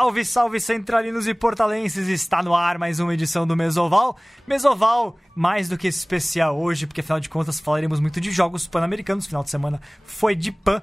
Salve, salve centralinos e portalenses! Está no ar mais uma edição do Mesoval. Mesoval, mais do que especial hoje, porque afinal de contas falaremos muito de jogos pan-americanos. Final de semana foi de pan.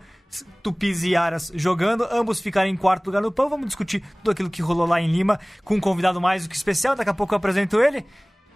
Tupis e Aras jogando, ambos ficaram em quarto lugar no PAN. Vamos discutir tudo aquilo que rolou lá em Lima com um convidado mais do que especial. Daqui a pouco eu apresento ele.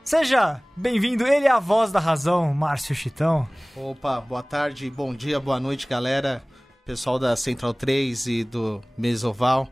Seja bem-vindo, ele é a voz da razão, Márcio Chitão. Opa, boa tarde, bom dia, boa noite, galera. Pessoal da Central 3 e do Mesoval.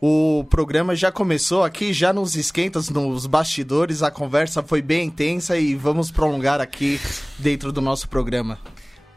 O programa já começou aqui, já nos esquentas, nos bastidores, a conversa foi bem intensa e vamos prolongar aqui dentro do nosso programa.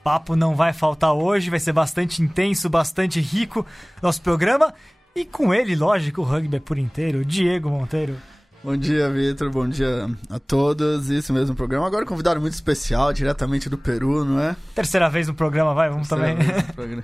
Papo não vai faltar hoje, vai ser bastante intenso, bastante rico nosso programa. E com ele, lógico, o rugby é por inteiro, Diego Monteiro. Bom dia, Vitor. Bom dia a todos. Isso mesmo programa. Agora convidado muito especial, diretamente do Peru, não é? Terceira vez no programa, vai, vamos Terceira também.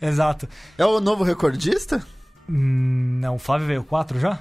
Exato. É o novo recordista? Hum, não, o Flávio veio 4 já?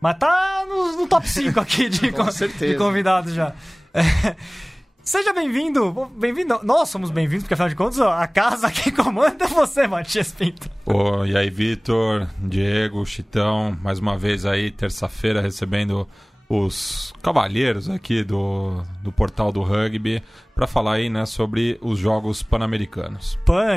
Mas tá no, no top 5 aqui de, Com de convidados já. É. Seja bem-vindo, bem-vindo. Nós somos bem-vindos, porque afinal de contas, a casa que comanda é você, Matias Pinto. Oh, e aí, Vitor, Diego, Chitão, mais uma vez aí, terça-feira, recebendo os cavalheiros aqui do, do portal do rugby para falar aí, né, sobre os jogos pan-americanos. Pan,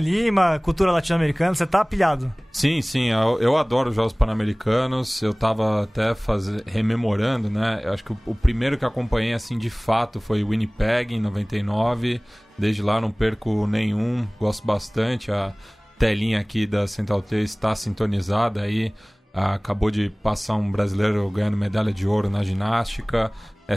Lima, cultura latino-americana, você tá pilhado? Sim, sim, eu, eu adoro os jogos pan-americanos. Eu tava até faz... rememorando, né? Eu acho que o, o, primeiro que acompanhei assim de fato foi Winnipeg em 99. Desde lá não perco nenhum, gosto bastante. A telinha aqui da Central 3 está sintonizada aí acabou de passar um brasileiro ganhando medalha de ouro na ginástica. É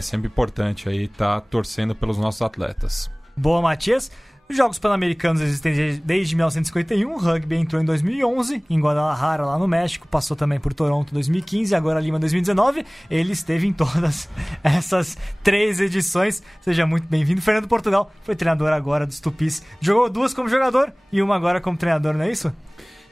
sempre importante aí estar tá torcendo pelos nossos atletas. Boa, Matias. Os Jogos Pan-Americanos existem desde 1951, o rugby entrou em 2011, em Guadalajara, lá no México, passou também por Toronto em 2015 agora Lima 2019. Ele esteve em todas essas três edições. Seja muito bem-vindo. Fernando Portugal foi treinador agora dos Tupis. Jogou duas como jogador e uma agora como treinador, não é isso?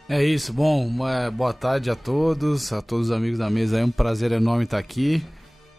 É isso, bom, boa tarde a todos, a todos os amigos da mesa. É um prazer enorme estar aqui.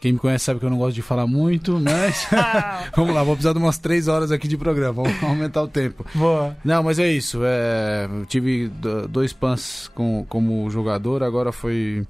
Quem me conhece sabe que eu não gosto de falar muito, mas vamos lá, vou precisar de umas três horas aqui de programa, vamos aumentar o tempo. Boa. Não, mas é isso. É, eu tive dois pans com, como jogador, agora foi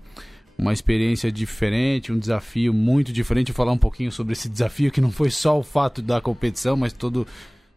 uma experiência diferente, um desafio muito diferente. Vou falar um pouquinho sobre esse desafio que não foi só o fato da competição, mas todo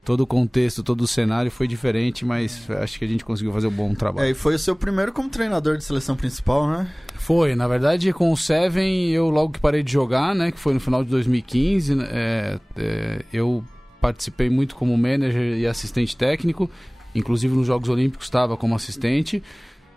todo o contexto, todo o cenário foi diferente, mas acho que a gente conseguiu fazer um bom trabalho. É, e foi o seu primeiro como treinador de seleção principal, né? Foi, na verdade com o Seven eu logo que parei de jogar, né, que foi no final de 2015, né, é, é, eu participei muito como manager e assistente técnico, inclusive nos Jogos Olímpicos estava como assistente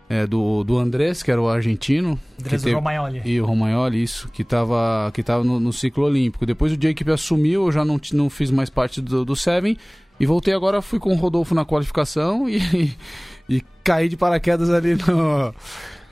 é, do, do Andrés, que era o argentino. Andrés teve, Romagnoli. E o Romagnoli, isso, que estava que tava no, no, ciclo olímpico. Depois o Jacob assumiu, eu já não, não fiz mais parte do, do Seven. E voltei agora, fui com o Rodolfo na qualificação e, e, e caí de paraquedas ali no,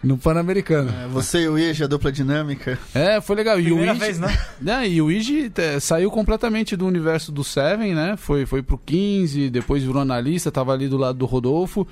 no Pan-Americano. É, você e o Iji, a dupla dinâmica. É, foi legal. Primeira e o vez, né? né? E o Iji é, saiu completamente do universo do Seven, né? Foi, foi pro 15, depois virou analista, tava ali do lado do Rodolfo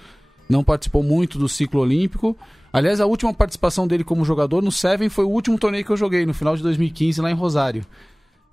não participou muito do ciclo olímpico. Aliás, a última participação dele como jogador no Seven foi o último torneio que eu joguei, no final de 2015, lá em Rosário.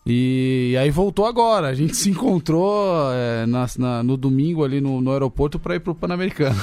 E aí voltou agora. A gente se encontrou é, na, na, no domingo ali no, no aeroporto para ir pro Pan-Americano.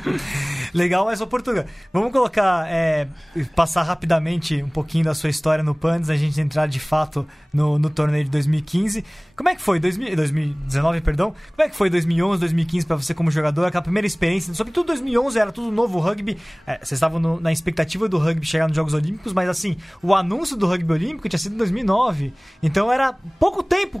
Legal, mas ô Portugal, vamos colocar, é, passar rapidamente um pouquinho da sua história no PAN antes da gente entrar de fato no, no torneio de 2015. Como é que foi, 2000, 2019, perdão? Como é que foi 2011, 2015 para você como jogador? Aquela primeira experiência, sobretudo 2011 era tudo novo rugby. É, vocês estavam no, na expectativa do rugby chegar nos Jogos Olímpicos, mas assim, o anúncio do rugby olímpico tinha sido em 2009. Então era pouco tempo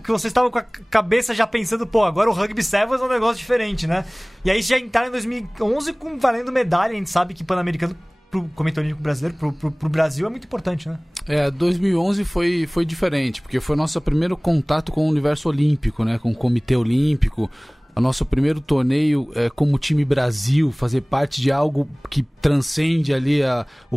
que vocês estavam com a cabeça já pensando, pô, agora o rugby sevens é um negócio diferente, né? E aí já entraram em 2011 com valendo medalha, a gente sabe que Pan-Americano pro Comitê Olímpico Brasileiro, pro, pro, pro, Brasil é muito importante, né? É, 2011 foi, foi diferente, porque foi nosso primeiro contato com o universo olímpico, né? Com o Comitê Olímpico, o nosso primeiro torneio é, como time Brasil, fazer parte de algo que transcende ali a, o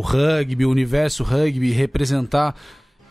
rugby, o universo rugby, representar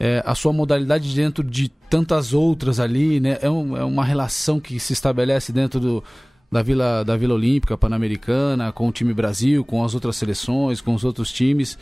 é, a sua modalidade dentro de tantas outras ali, né? É, um, é uma relação que se estabelece dentro do, da Vila, da Vila Olímpica Pan-Americana, com o time Brasil, com as outras seleções, com os outros times,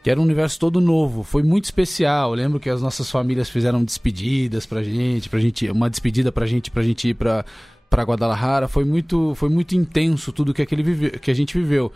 que era um universo todo novo. Foi muito especial. Eu lembro que as nossas famílias fizeram despedidas pra gente, pra gente uma despedida pra gente, pra gente ir pra, pra Guadalajara. Foi muito, foi muito intenso tudo que, aquele vive, que a gente viveu.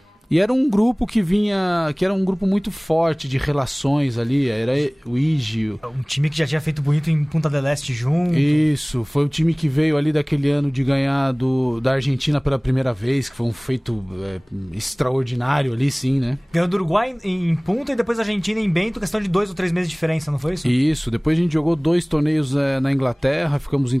E era um grupo que vinha. que era um grupo muito forte de relações ali. Era o Igi. Um time que já tinha feito bonito em Punta del Este junto. Isso, foi o time que veio ali daquele ano de ganhar do, da Argentina pela primeira vez, que foi um feito é, extraordinário ali, sim, né? Ganhou do Uruguai em, em Punta e depois a Argentina em Bento, questão de dois ou três meses de diferença, não foi isso? Isso, depois a gente jogou dois torneios é, na Inglaterra, ficamos em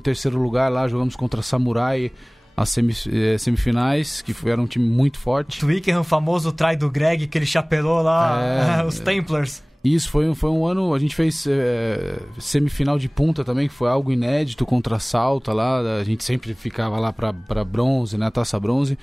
terceiro lugar lá, jogamos contra Samurai as semifinais, que era um time muito forte. Twickenham, famoso trai do Greg, que ele chapelou lá, é, os Templars. Isso, foi, foi um ano. A gente fez é, semifinal de punta também, que foi algo inédito contra a Salta lá. A gente sempre ficava lá para bronze, né? Taça bronze.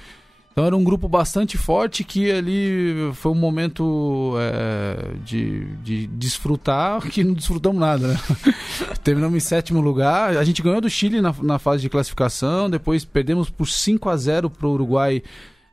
Então era um grupo bastante forte que ali foi um momento é, de, de desfrutar que não desfrutamos nada, né? Terminamos em sétimo lugar. A gente ganhou do Chile na, na fase de classificação, depois perdemos por 5 a 0 para o Uruguai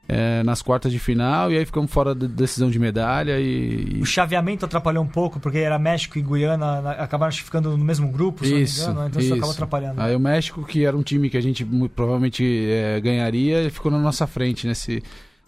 é, nas quartas de final, e aí ficamos fora da decisão de medalha. E, O chaveamento atrapalhou um pouco, porque era México e Guiana, acabaram ficando no mesmo grupo, se isso, não me engano, então isso, isso acabou atrapalhando. Aí o México, que era um time que a gente provavelmente é, ganharia, ficou na nossa frente nesse,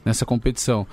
nessa competição.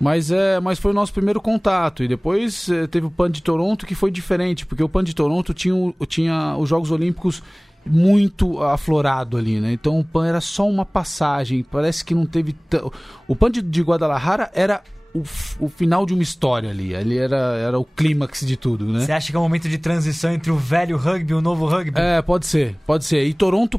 Mas, é, mas foi o nosso primeiro contato. E depois é, teve o PAN de Toronto, que foi diferente, porque o PAN de Toronto tinha, tinha os Jogos Olímpicos muito aflorado ali, né? Então o PAN era só uma passagem, parece que não teve. T... O PAN de, de Guadalajara era o, o, final de uma história ali. Ali era, era o clímax de tudo, né? Você acha que é um momento de transição entre o velho rugby e o novo rugby? É, pode ser, pode ser. E Toronto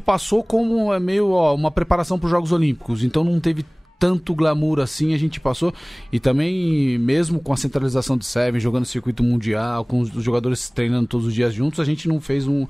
passou como é meio ó, uma preparação para os Jogos Olímpicos, então não teve tanto glamour assim a gente passou e também mesmo com a centralização do Seven jogando circuito mundial com os jogadores treinando todos os dias juntos a gente não fez um,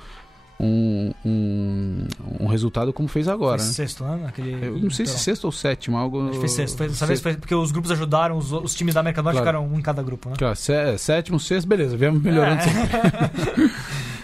um, um, um, resultado como fez agora. Foi né? sexto, né? Aquele... Eu não sei se sexto ou sétimo, algo. Acho que foi sexto. Foi, dessa vez foi porque os grupos ajudaram, os, os times da América do Norte claro. ficaram um em cada grupo, né? Claro, sétimo, sexto, beleza, viemos melhorando.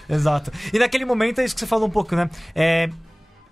É. Exato. E naquele momento é isso que você falou um pouco, né? É,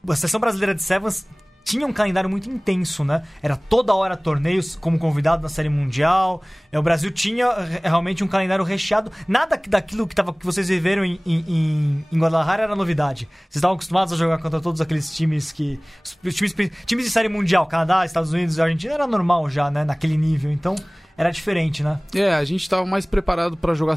a seleção brasileira de Sevens tinha um calendário muito intenso, né? Era toda hora torneios como convidado na Série Mundial. É, o Brasil tinha é, realmente um calendário recheado. Nada daquilo que, tava, que vocês viveram em, em, em Guadalajara era novidade. Vocês estavam acostumados a jogar contra todos aqueles times que. Os times, times de Série Mundial, Canadá, Estados Unidos e Argentina, era normal já, né? Naquele nível. Então era diferente, né? É, a gente estava mais preparado para jogar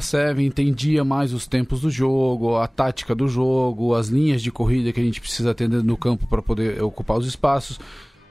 Seven, entendia mais os tempos do jogo, a tática do jogo, as linhas de corrida que a gente precisa atender no campo para poder ocupar os espaços.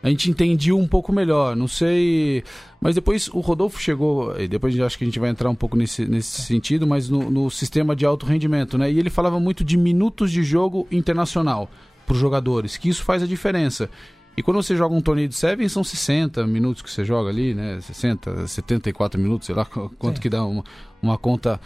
A gente entendia um pouco melhor, não sei. Mas depois o Rodolfo chegou, e depois acho que a gente vai entrar um pouco nesse, nesse sentido, mas no, no sistema de alto rendimento, né? E ele falava muito de minutos de jogo internacional para os jogadores, que isso faz a diferença. E quando você joga um torneio de Seven, são 60 minutos que você joga ali, né? 60, 74 minutos, sei lá quanto Sim. que dá uma, uma conta.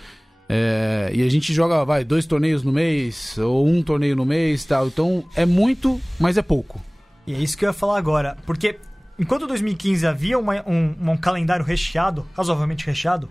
É, e a gente joga, vai, dois torneios no mês, ou um torneio no mês tal. Então é muito, mas é pouco. E é isso que eu ia falar agora. Porque enquanto 2015 havia uma, um, um calendário recheado, razoavelmente recheado,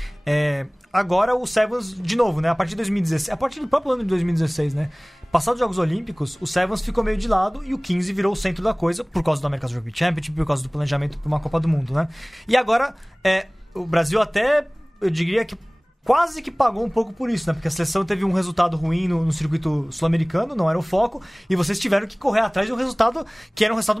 é, agora o Sevens, de novo, né? A partir de 2016, a partir do próprio ano de 2016, né? Passados os Jogos Olímpicos, o Sevens ficou meio de lado e o 15 virou o centro da coisa por causa do America's Rugby Championship, por causa do planejamento para uma Copa do Mundo, né? E agora, é, o Brasil até, eu diria que quase que pagou um pouco por isso, né? Porque a seleção teve um resultado ruim no, no circuito sul-americano, não era o foco, e vocês tiveram que correr atrás de um resultado que era um resultado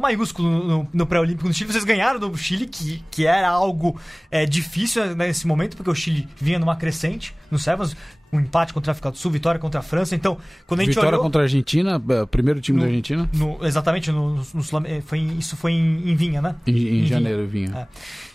maiúsculo no, no, pré-olímpico no Chile. Vocês ganharam do Chile, que, que era algo é, difícil nesse momento, porque o Chile vinha numa crescente no Sevens, um empate contra a África do Sul, vitória contra a França. Então, quando a gente Vitória olhou, contra a Argentina, é, primeiro time no, da Argentina? No, exatamente, no, no, é, foi em, isso foi em, em Vinha, né? Em, em, em janeiro, Vinha. Vinha. É.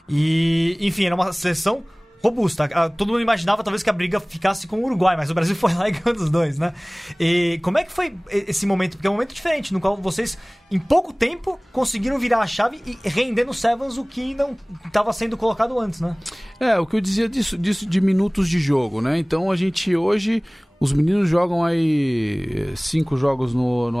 E, enfim, era uma seleção robusta. Ah, todo mundo imaginava talvez que a briga ficasse com o Uruguai, mas o Brasil foi lá e ganhou os dois, né? E como é que foi esse momento? Porque é um momento diferente, no qual vocês, em pouco tempo, conseguiram virar a chave e render no Sevens o que não estava sendo colocado antes, né? É, o que eu dizia disso, disso de minutos de jogo, né? Então a gente hoje os meninos jogam aí cinco jogos no, no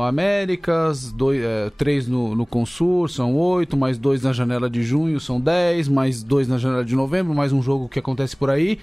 Américas, dois, é, três no, no Consur, são oito, mais dois na janela de junho, são dez, mais dois na janela de novembro, mais um jogo que acontece por aí.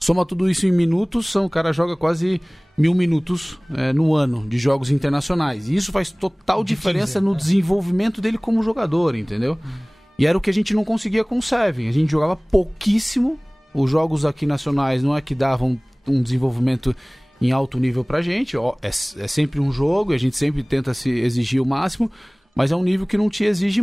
Soma tudo isso em minutos, são, o cara joga quase mil minutos é, no ano de jogos internacionais. E isso faz total diferença 15, no é. desenvolvimento dele como jogador, entendeu? Hum. E era o que a gente não conseguia com o Seven. A gente jogava pouquíssimo. Os jogos aqui nacionais não é que davam um desenvolvimento em alto nível pra gente. Ó, é, é sempre um jogo e a gente sempre tenta se exigir o máximo. mas é um nível que não te exige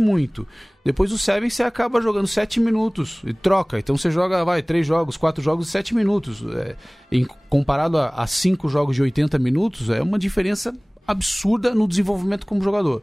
muito. Depois o Seven você acaba jogando 7 minutos e troca. Então você joga, vai, 3 jogos, 4 jogos, 7 minutos. É, em, comparado a 5 jogos de 80 minutos, é uma diferença absurda no desenvolvimento como jogador.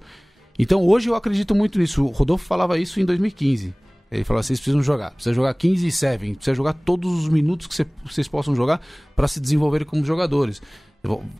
Então hoje eu acredito muito nisso. O Rodolfo falava isso em 2015. Ele falou: vocês precisam jogar, precisa jogar 15 e 7, precisa jogar todos os minutos que vocês possam jogar para se desenvolverem como jogadores.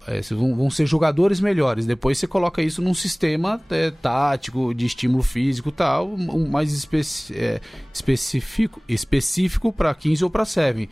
É, vão, vão, ser jogadores melhores. Depois você coloca isso num sistema é, tático, de estímulo físico tal, mais especi é, específico específico para 15 ou para 7.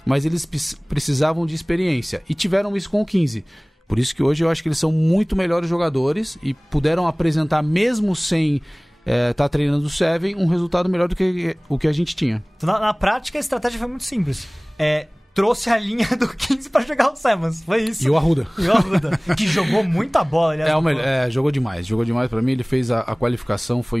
Mas eles precisavam de experiência e tiveram isso com o 15. Por isso que hoje eu acho que eles são muito melhores jogadores e puderam apresentar, mesmo sem é, tá treinando o Seven, um resultado melhor do que o que a gente tinha. Na, na prática, a estratégia foi muito simples. É, trouxe a linha do 15 para jogar o Sevens. Foi isso. E o Arruda. E o Arruda, que jogou muita bola. Aliás, é, melhor, é, jogou demais. Jogou demais para mim. Ele fez a, a, qualificação, foi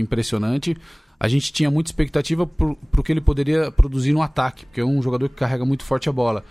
impressionante. A gente tinha muita expectativa para o que ele poderia produzir no ataque, porque é um jogador que carrega muito forte a bola.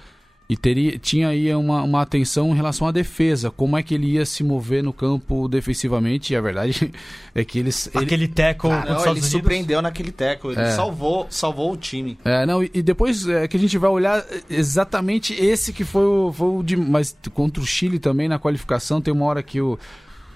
E teria, tinha aí uma, uma atenção em relação à defesa, como é que ele ia se mover no campo defensivamente. E a verdade é que eles. Aquele ele... tackle ah, ele surpreendeu naquele tackle, ele é. salvou, salvou o time. É, não, e, e depois é que a gente vai olhar exatamente esse que foi o, foi o de. Mas contra o Chile também na qualificação, tem uma hora que o,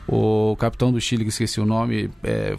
o capitão do Chile, que esqueci o nome, é,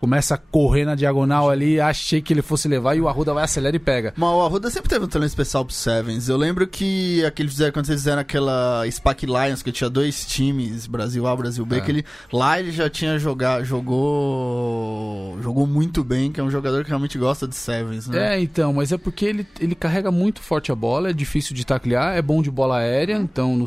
começa a correr na diagonal ali, achei que ele fosse levar e o Arruda vai acelera e pega. Mas o Arruda sempre teve um talento especial pro Sevens. Eu lembro que aqueles fizeram, quando eles fizeram aquela SPAC Lions, que tinha dois times, Brasil A, Brasil B, é. que ele, lá ele já tinha jogado, jogou jogou muito bem, que é um jogador que realmente gosta de Sevens, né? É, então, mas é porque ele, ele carrega muito forte a bola, é difícil de taclear, é bom de bola aérea, então no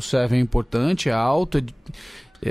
Seven é importante, é alto, é,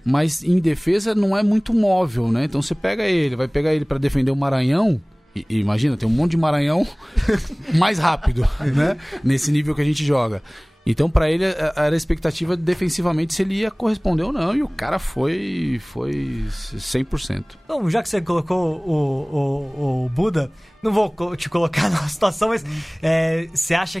mas em defesa não é muito móvel, né? Então você pega ele, vai pegar ele para defender o Maranhão. E, e, imagina, tem um monte de Maranhão mais rápido, né? Nesse nível que a gente joga. Então, para ele, era a expectativa defensivamente se ele ia corresponder ou não. E o cara foi, foi 100%. Então, já que você colocou o, o, o Buda, não vou te colocar na situação, mas é, você acha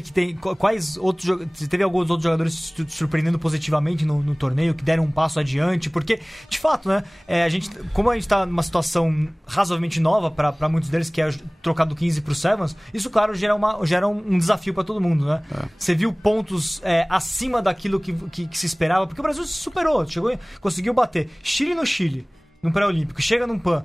que tem. Quais outros. Teve alguns outros jogadores surpreendendo positivamente no, no torneio, que deram um passo adiante? Porque, de fato, né? É, a gente, como a gente tá numa situação razoavelmente nova para muitos deles, que é trocar do 15 pro Sevens, isso, claro, gera, uma, gera um, um desafio para todo mundo, né? É. Você viu pontos é, acima daquilo que, que, que, se esperava, porque o Brasil se superou, chegou, conseguiu bater Chile no Chile num pré-olímpico, chega num PAN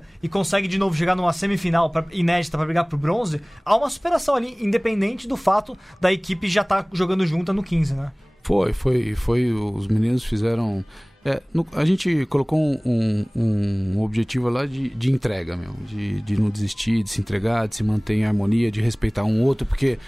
e consegue de novo chegar numa semifinal pra, inédita para brigar pro bronze, há uma superação ali, independente do fato da equipe já estar tá jogando junta no 15, né? Foi, foi, foi. Os meninos fizeram. É, no, a gente colocou um, um, um objetivo lá de, de entrega, meu, de, de não desistir, de se entregar, de se manter em harmonia, de respeitar um outro, porque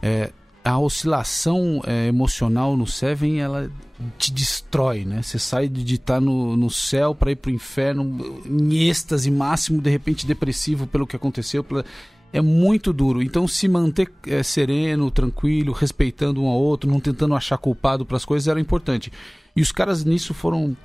é, a oscilação é, emocional no Seven ela te destrói, né? Você sai de estar tá no, no céu para ir pro inferno em êxtase máximo, de repente depressivo pelo que aconteceu. Pela... É muito duro. Então, se manter é, sereno, tranquilo, respeitando um ao outro, não tentando achar culpado para as coisas era importante. E os caras nisso foram,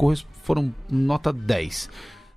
foram nota 10.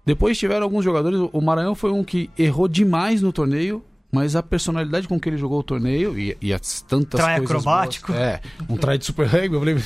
Depois tiveram alguns jogadores. O Maranhão foi um que errou demais no torneio mas a personalidade com que ele jogou o torneio e, e as tantas trai coisas acrobático. Boas, é, um try de super rugby, eu falei,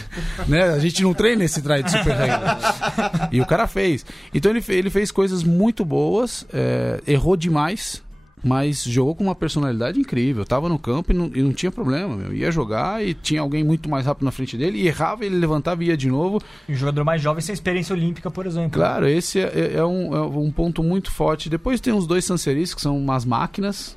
né? A gente não treina esse try de super rugby. e o cara fez. Então ele, ele fez coisas muito boas, é, errou demais, mas jogou com uma personalidade incrível. Tava no campo e não, e não tinha problema, meu. Ia jogar e tinha alguém muito mais rápido na frente dele, e errava, ele levantava e ia de novo. E um jogador mais jovem sem experiência olímpica, por exemplo. Claro, esse é, é, é um, é um ponto muito forte. Depois tem os dois Sanseris, que são umas máquinas,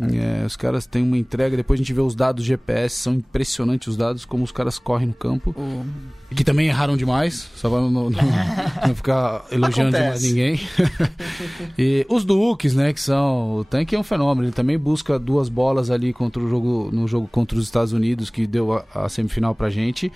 é, os caras têm uma entrega, depois a gente vê os dados GPS, são impressionantes os dados, como os caras correm no campo. Oh. Que também erraram demais, só pra não, não, não ficar elogiando demais ninguém. e os Dukes, né, que são. O tanque é um fenômeno, ele também busca duas bolas ali contra o jogo, no jogo contra os Estados Unidos, que deu a, a semifinal pra gente.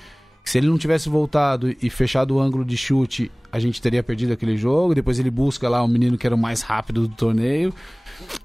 Se ele não tivesse voltado e fechado o ângulo de chute, a gente teria perdido aquele jogo. Depois ele busca lá o menino que era o mais rápido do torneio.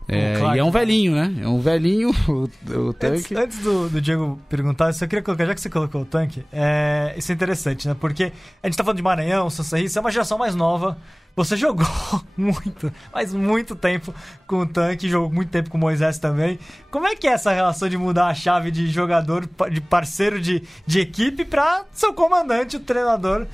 É, e é um velhinho, né? É um velhinho, o, o tanque. Antes, antes do, do, Diego perguntar, eu só queria colocar, já que você colocou o tanque, é, isso é interessante, né? Porque a gente tá falando de Maranhão, Sassarris, é uma geração mais nova. Você jogou muito, mas muito tempo com o tanque, jogou muito tempo com o Moisés também. Como é que é essa relação de mudar a chave de jogador, de parceiro de, de equipe, para seu comandante, o treinador?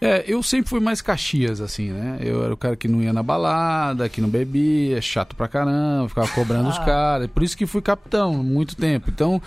É, eu sempre fui mais Caxias, assim, né? Eu era o cara que não ia na balada, que não bebia, chato pra caramba, ficava cobrando os caras. Por isso que fui capitão muito tempo. Então,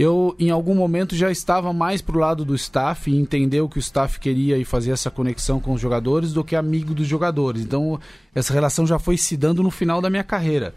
eu em algum momento já estava mais pro lado do staff e entender o que o staff queria e fazer essa conexão com os jogadores do que amigo dos jogadores. Então, essa relação já foi se dando no final da minha carreira.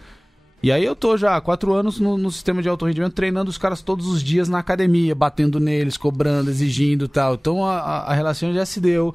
E aí eu tô já há quatro anos no, no sistema de alto rendimento, treinando os caras todos os dias na academia, batendo neles, cobrando, exigindo tal. Então a, a- a relação já se deu,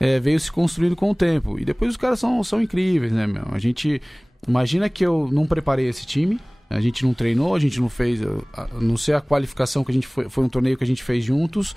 é, veio se construindo com o tempo. E depois os caras são, são incríveis, né, meu? A gente. Imagina que eu não preparei esse time, a gente não treinou, a gente não fez. a- Não sei a qualificação que a gente foi. Foi um torneio que a gente fez juntos,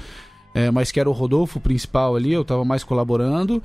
é, mas que era o Rodolfo principal ali, eu tava mais colaborando.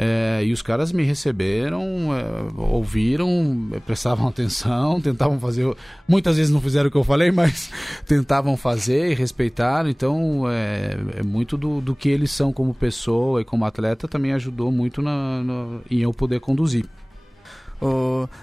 É, e os caras me receberam, é, ouviram, é, prestavam atenção, tentavam fazer. Muitas vezes não fizeram o que eu falei, mas tentavam fazer e respeitaram. Então, é, é muito do, do que eles são como pessoa e como atleta também ajudou muito na, na- em eu poder conduzir.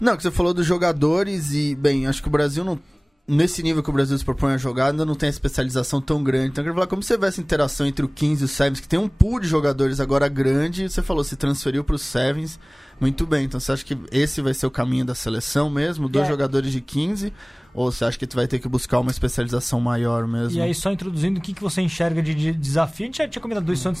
Não, que você falou dos jogadores e, bem, acho que o Brasil não. Nesse nível que o Brasil se propõe a jogar, ainda não tem a especialização tão grande. Então, eu queria falar como você vê essa interação entre o 15 e o Sevens, que tem um pool de jogadores agora grande, você falou, se transferiu para o Sevens, muito bem. Então, você acha que esse vai ser o caminho da seleção mesmo? Dois É. jogadores de 15? Ou você acha que tu vai ter que buscar uma especialização maior mesmo? E aí, só introduzindo, o que, que você enxerga de, de desafio? A gente já tinha comentado isso antes,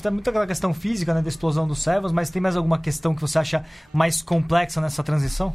tem muito aquela questão física, né, da explosão dos servos, mas tem mais alguma questão que você acha mais complexa nessa transição?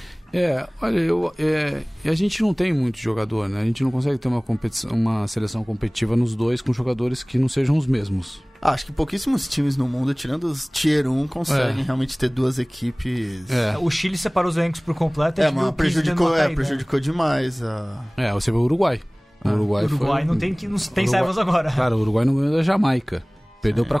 É, olha, eu, é, a gente não tem muito jogador, né? A gente não consegue ter uma, competição, uma seleção competitiva nos dois com jogadores que não sejam os mesmos. Ah, acho que pouquíssimos times no mundo, tirando os Tier 1, conseguem É. realmente ter duas equipes. É, O Chile separou os elencos por completo. a É, mas o 15 dando prejudicou, uma é, caída. prejudicou demais a. é você vê o Uruguai. O Ah, Uruguai, O Uruguai foi... não tem, que- não tem Uruguai- agora. Claro, o Uruguai não ganhou da Jamaica. Perdeu pra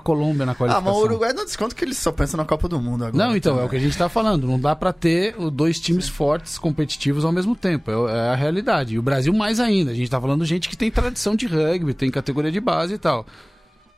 Colômbia na Ah, qualificação. mas o Uruguai dá desconto que eles só pensam na Copa do Mundo agora. Não, então, é o que a gente tá falando. Não dá pra ter dois times fortes, competitivos ao mesmo tempo. É, é a realidade. E o Brasil mais ainda. A gente tá falando de gente que tem tradição de rugby, tem categoria de base e tal.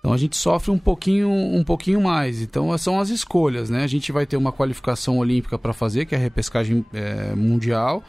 Então a gente sofre um pouquinho, um pouquinho mais. Então são as escolhas, né? A gente vai ter uma qualificação olímpica pra fazer, que é a repescagem é, mundial.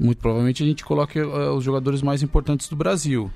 Muito provavelmente a gente coloque é, os jogadores mais importantes do Brasil.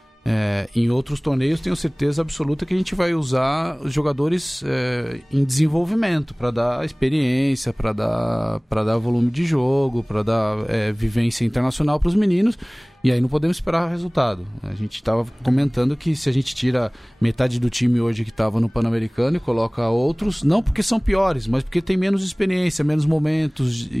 É, em outros torneios, tenho certeza absoluta que a gente vai usar os jogadores é, em desenvolvimento para dar experiência, para dar, para dar volume de jogo, para dar é, vivência internacional para os meninos. E aí não podemos esperar resultado. A gente estava comentando que se a gente tira metade do time hoje que estava no Pan-Americano e coloca outros, não porque são piores, mas porque tem menos experiência, menos momentos Mas é, o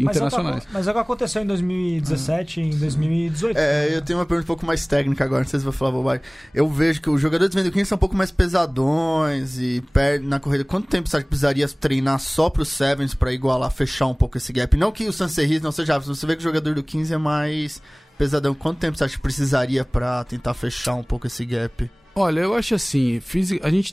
internacionais. mas é o que aconteceu em 2017 e em 2018. É, eu tenho uma pergunta um pouco mais técnica agora, não sei se vou falar bobagem. Eu vejo que os jogadores do Vendoquim são um pouco mais pesadões e perdem na corrida. Quanto tempo você acha que precisaria treinar só pro Sevens pra igualar, fechar um pouco esse gap? Não que o Sancerris não seja rápido, você vê que o jogador do 15 é mais pesadão. Quanto tempo você acha que precisaria pra tentar fechar um pouco esse gap? Olha, eu acho assim, a gente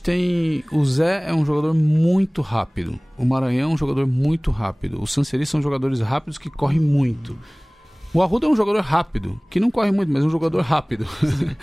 tem. O Zé é um jogador muito rápido. O Maranhão é um jogador muito rápido. Os Sanseri são jogadores rápidos que correm muito. O Arruda é um jogador rápido, que não corre muito, mas é um jogador rápido.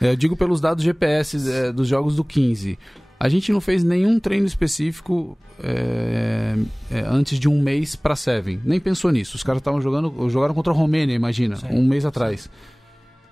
É, eu digo pelos dados GPS é, dos jogos do 15. A gente não fez nenhum treino específico é, é, antes de um mês para Seven. Nem pensou nisso. Os caras estavam jogando, jogaram contra a Romênia, imagina, Sim, um mês atrás.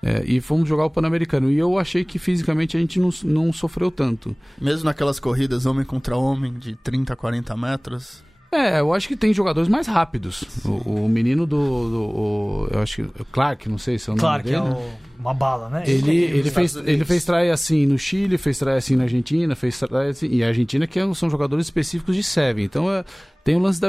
É, e fomos jogar o Pan-Americano. E eu achei que fisicamente a gente não, não sofreu tanto. Mesmo naquelas corridas homem contra homem de 30, 40 metros? É, eu acho que tem jogadores mais rápidos. O, o menino do. do o- eu acho que. O Clark, não sei se é o Claro nome que é dele. o- uma bala, né? Ele, ele, Estados fez, Unidos. ele fez try assim no Chile, fez try assim na Argentina, fez try assim. E a Argentina que é- são jogadores específicos de Seven. Então é, tem o lance da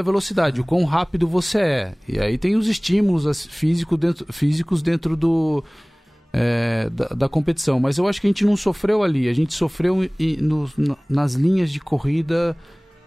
velocidade, o quão rápido você é. E aí tem os estímulos físico dentro, físicos dentro do. é, da, da competição. Mas eu acho que a gente não sofreu ali. A gente sofreu em- na- nas linhas de corrida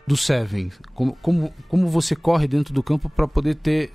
do Seven. Como, como, como você corre dentro do campo para poder ter.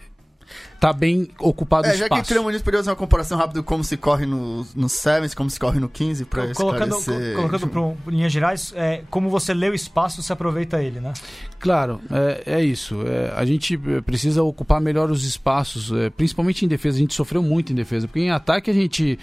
tá bem ocupado o É, já que espaço. criamos nisso, poderia fazer uma comparação rápida de como se corre no, no Sevens, como se corre no 15, pra colocando esclarecer. colocando pro, por linhas gerais, é, como você lê o espaço, você aproveita ele, né? Claro, é, é isso. É, a gente eh, precisa ocupar melhor os espaços, é, principalmente em defesa. A gente sofreu muito em defesa, porque em ataque a gente.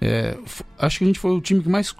é, f- acho que a gente foi o time que mais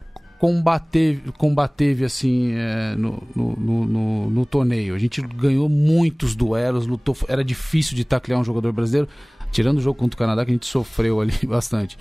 combateve, combateve assim, é, no, no, no, no- torneio. A gente ganhou muitos duelos, lutou. Era difícil de taclear um jogador brasileiro, tirando o jogo contra o Canadá, que a gente sofreu ali bastante.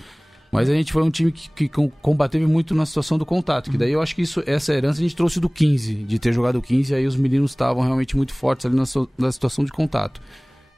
Mas a gente foi um time que, que com- combateve muito na situação do contato. Que daí eu acho que isso, essa herança a gente trouxe do 15, de ter jogado 15, aí os meninos estavam realmente muito fortes ali na, na situação de contato.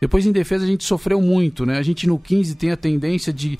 Depois em defesa a gente sofreu muito, né? A gente no 15 tem a tendência de,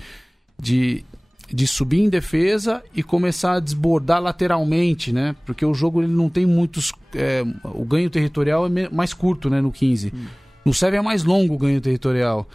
de, de subir em defesa e começar a desbordar lateralmente, né? Porque o jogo ele não tem muitos. é, o ganho territorial é mais curto, né? No 15. No 7 é mais longo o ganho territorial.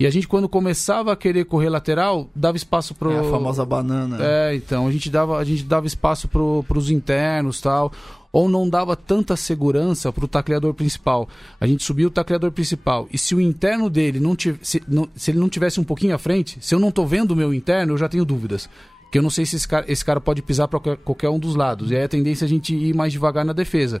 E a gente, quando começava a querer correr lateral, dava espaço pro. É a famosa banana. É, então, a gente dava, a gente dava espaço pro, pros internos tal. Ou não dava tanta segurança pro tacleador principal. A gente subia o tacleador principal. E se o interno dele não, tiv se, não- se ele não tivesse um pouquinho à frente, se eu não tô vendo o meu interno, eu já tenho dúvidas. Que eu não sei se esse cara, esse cara pode pisar para qualquer, qualquer um dos lados. E aí a tendência é a gente ir mais devagar na defesa.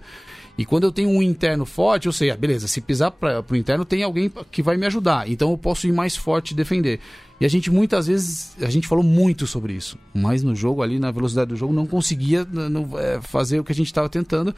E quando eu tenho um interno forte, eu sei, ah, beleza, se pisar para o interno, tem alguém que vai me ajudar. Então eu posso ir mais forte e defender. E a gente muitas vezes, a gente falou muito sobre isso. Mas no jogo ali, na velocidade do jogo, não conseguia não, é, fazer o que a gente estava tentando.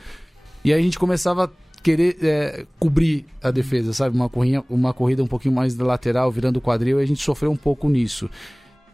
E aí a gente começava a querer é, cobrir a defesa, sabe? Uma corrida, uma corrida um pouquinho mais lateral, virando o quadril, e a gente sofreu um pouco nisso.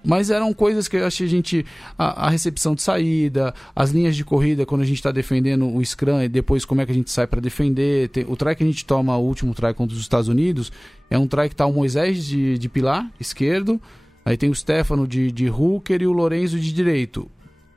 Mas eram coisas que eu achei a gente. A, a recepção de saída, as linhas de corrida, quando a gente está defendendo o Scrum e depois como é que a gente sai para defender. Tem- o try que a gente toma, o último try contra os Estados Unidos, é um try que tá o Moisés de, de pilar esquerdo, aí tem o Stefano de, de hooker e o Lorenzo de direito.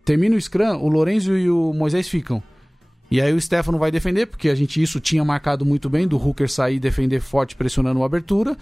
Termina o Scrum, o Lorenzo e o Moisés ficam. E aí o Stefano vai defender, porque a gente isso tinha marcado muito bem, do hooker sair e defender forte, pressionando a abertura.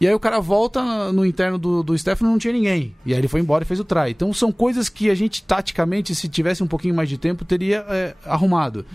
E aí o cara volta no interno do, do Stefano não tinha ninguém. E aí ele foi embora e fez o try. Então são coisas que a gente, taticamente, se tivesse um pouquinho mais de tempo, teria é, arrumado.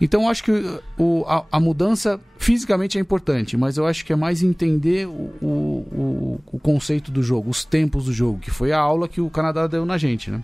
Então acho que o, a, a mudança fisicamente é importante, mas eu acho que é mais entender o, o, o, o conceito do jogo, os tempos do jogo, que foi a aula que o Canadá deu na gente, né?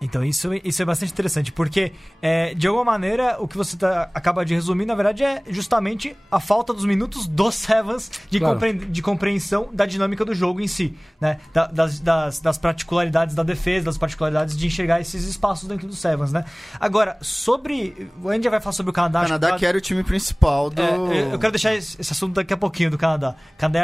Então isso, isso é bastante interessante, porque é, de alguma maneira o que você tá- acaba de resumir, na verdade, é justamente a falta dos minutos dos Sevens de, Claro. compre- de compreensão da dinâmica do jogo em si, né? Da- das, das, das particularidades da defesa, das particularidades de enxergar esses espaços dentro dos Sevens, né? Agora, sobre. O Andy já vai falar sobre o Canadá. O Canadá que que era o time principal do. é, eu quero deixar esse esse assunto daqui a pouquinho do Canadá. Canadá e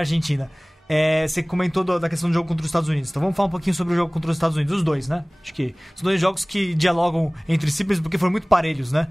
Argentina. É, você comentou da questão do jogo contra os Estados Unidos. Então vamos falar um pouquinho sobre o jogo contra os Estados Unidos. Os dois, né? Acho que são dois jogos que dialogam entre si, porque foram muito parelhos, né?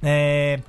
É,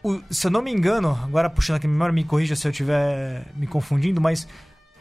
o- se eu não me engano, agora puxando aqui a memória, me corrija se eu estiver me confundindo, mas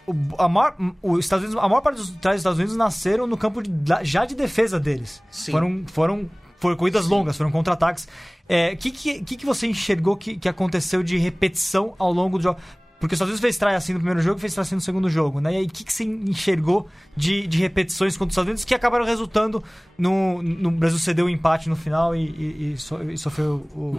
o, a, maior, os Estados Unidos, a maior parte dos trás dos Estados Unidos nasceram no campo de- já de defesa deles. Sim. Foram, foram, foram corridas longas, foram contra-ataques. O é, que, que, que, que você enxergou que, que aconteceu de repetição ao longo do jogo? Porque os Estados Unidos fez try assim no primeiro jogo e fez try assim no segundo jogo, né? E aí, o que, que você enxergou de, de repetições contra os Estados Unidos que acabaram resultando no, no Brasil cedeu o empate no final e, e, e so- e sofreu o,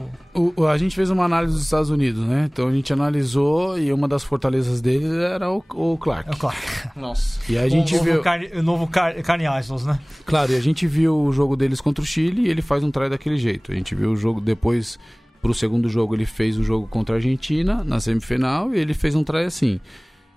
O- o- a gente fez uma análise dos Estados Unidos, né? Então a gente analisou e uma das fortalezas deles era o, o Clark. É claro. Nossa. E a gente o novo, viu. Carne, o novo Car, Carne Isles, né? Claro, e a gente viu o jogo deles contra o Chile e ele faz um try daquele jeito. A gente viu o jogo depois, pro segundo jogo, ele fez o jogo contra a Argentina na semifinal e ele fez um try assim.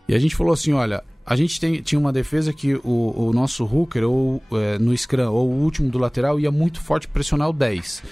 E a gente falou assim: olha, a gente tem- tinha uma defesa que o, o nosso hooker, ou é, no scrum, ou o último do lateral, ia muito forte pressionar o 10.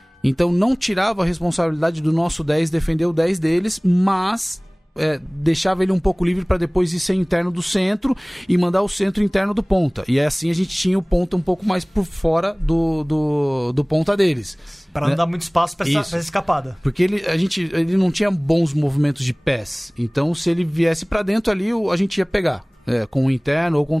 Então não tirava a responsabilidade do nosso 10 defender o 10 deles, mas é, deixava ele um pouco livre para depois ir ser interno do centro e mandar o centro interno do ponta. E assim a gente tinha o ponta um pouco mais por fora do, do, do ponta deles. Pra não Né? dar muito espaço pra essa, escapada. Porque ele, a gente, ele não tinha bons movimentos de pés. Então, se ele viesse para dentro ali, a gente ia pegar. É, com o interno ou com o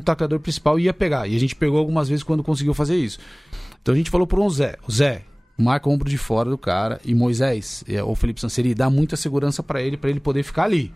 tacleador principal, ia pegar. E a gente pegou algumas vezes quando conseguiu fazer isso. Então a gente falou pro Zé: o Zé, marca o ombro de fora do cara. E Moisés, é, ou Felipe Sanseri, dá muita segurança para ele, para ele poder ficar ali.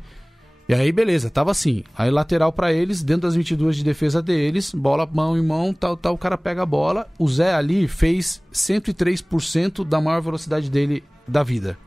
E aí, beleza, tava assim. Aí, lateral para eles, dentro das 22 de defesa deles, bola mão em mão, tal, tal. O cara pega a bola. O Zé ali fez 103% da maior velocidade dele da vida.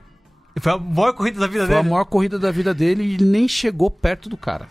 Foi a maior corrida da vida Foi a dele. maior corrida da vida dele e ele nem chegou perto do cara.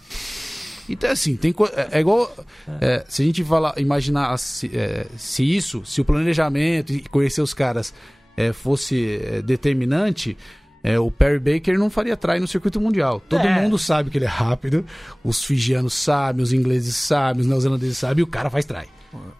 Então, assim, tem co- é, é igual. é, se a gente falar, imaginar se, é, se isso, se o planejamento e conhecer os caras é, fosse é, determinante, é, o Perry Baker não faria try no circuito mundial. Todo É. mundo sabe que ele é rápido, os fijianos sabem, os ingleses sabem, os neozelandeses sabem, e o cara faz try.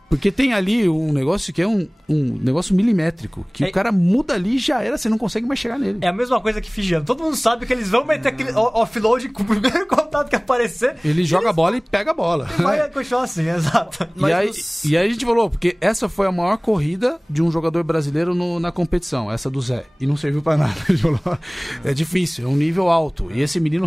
Porque tem ali um negócio que é um, um negócio milimétrico. Que É- o cara muda ali e já era, você não consegue mais chegar nele. É a mesma coisa que Figiano. Todo mundo sabe que eles vão meter aquele o- offload com o primeiro contato que aparecer. Ele joga a bola e pega a bola. E vai continuar assim, exato. E aí, nos- e aí a gente falou, porque essa foi a maior corrida de um jogador brasileiro no- na competição, essa do Zé. E não serviu pra nada. A gente falou, é difícil, é um nível alto. E esse menino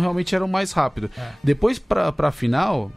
realmente era o mais rápido. Depois, pra, pra final,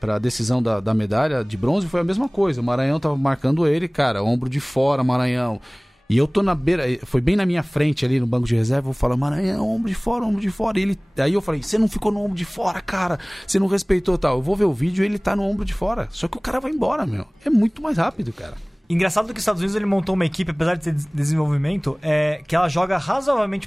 pra decisão da, da medalha de bronze, foi a mesma coisa. O Maranhão tava marcando ele, cara, ombro de fora, Maranhão. E eu tô na beira, foi bem na minha frente ali no banco de reserva, eu falo, Maranhão, ombro de fora, ombro de fora. E ele, aí eu falei, você não ficou no ombro de fora, cara, você não respeitou tal. Eu vou ver o vídeo e ele tá no ombro de fora. Só que o cara vai embora, meu. É muito mais rápido, cara. Engraçado que os Estados Unidos ele montou uma equipe, apesar de ter des- desenvolvimento, é, que ela joga razoavelmente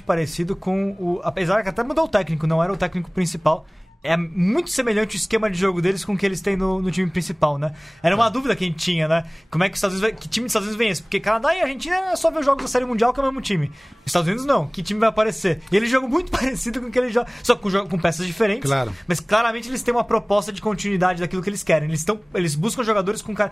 parecido com o. Apesar que até mudou o técnico, não era o técnico principal. É muito semelhante o esquema de jogo deles com o que eles têm no, no time principal, né? Era uma dúvida que a gente tinha, né? Como é que os Estados Unidos vai, que time dos Estados Unidos vem esse? Porque Canadá e Argentina é só ver os jogos da Série Mundial que é o mesmo time. Os Estados Unidos não. Que time vai aparecer? E eles jogam muito parecido com o que eles jogam, só com, com peças diferentes. Claro. Mas claramente eles têm uma proposta de continuidade daquilo que eles querem. Eles, tão, eles buscam jogadores com cara.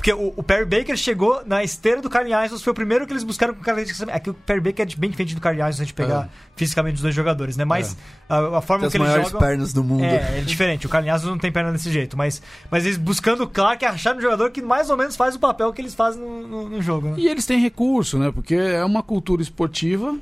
Porque o, o Perry Baker chegou na esteira do Carly Isles, foi o primeiro que eles buscaram com características. É que o Perry Baker é bem diferente do Carly Isles se a gente pegar fisicamente os dois jogadores, né? Mas a, a forma Tem as que eles maiores jogam. pernas do mundo. É, é diferente. O Carly Isles não tem perna desse jeito. Mas, mas eles buscando, claro, que acharam um jogador que mais ou menos faz o papel que eles fazem no, no, no jogo, né? E eles têm recurso, né? Porque é uma cultura esportiva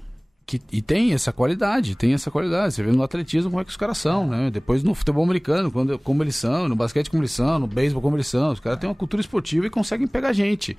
que, e tem essa qualidade, tem essa qualidade. Você vê no atletismo como é que os caras são, né? Depois no futebol americano, quando, como eles são, no basquete como eles são, no beisebol como eles são. Os caras têm uma cultura esportiva e conseguem pegar gente.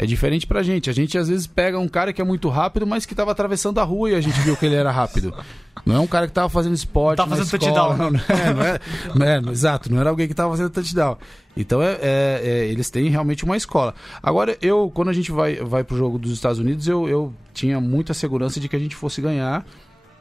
É diferente pra gente. A gente às vezes pega um cara que é muito rápido, mas que tava atravessando a rua e a gente viu que ele era rápido. Não é um cara que tava fazendo esporte. Tava fazendo escola, touchdown. Não, é, não é, não é, não- exato, não era alguém que tava fazendo touchdown. Então é, é- é, eles têm realmente uma escola. Agora, eu, quando a gente vai, vai pro jogo dos Estados Unidos, eu, eu tinha muita segurança de que a gente fosse ganhar.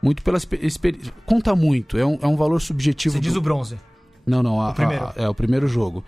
Muito pela experiência. Conta muito, é um, é um valor subjetivo. Você diz do- o bronze. não, não, a- O primeiro. a- é o primeiro jogo.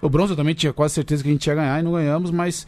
O bronze eu também tinha quase certeza que a gente ia ganhar e não ganhamos, mas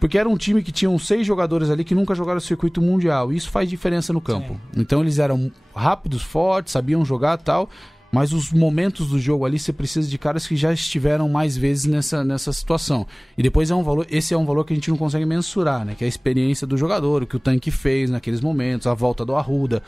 porque era um time que tinham seis jogadores ali que nunca jogaram o circuito mundial. E isso faz diferença no campo. Então eles eram rápidos, fortes, sabiam jogar tal. Mas os momentos do jogo ali você precisa de caras que já estiveram mais vezes nessa, nessa situação. E depois é um valor, esse é um valor que a gente não consegue mensurar, né? Que é a experiência do jogador, o que o tanque fez naqueles momentos, a volta do Arruda.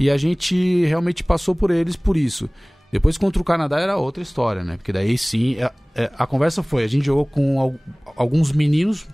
E a gente realmente passou por eles por isso. Depois contra o Canadá era outra história, né? Porque daí sim, é- é- a conversa foi, a gente jogou com al- alguns meninos,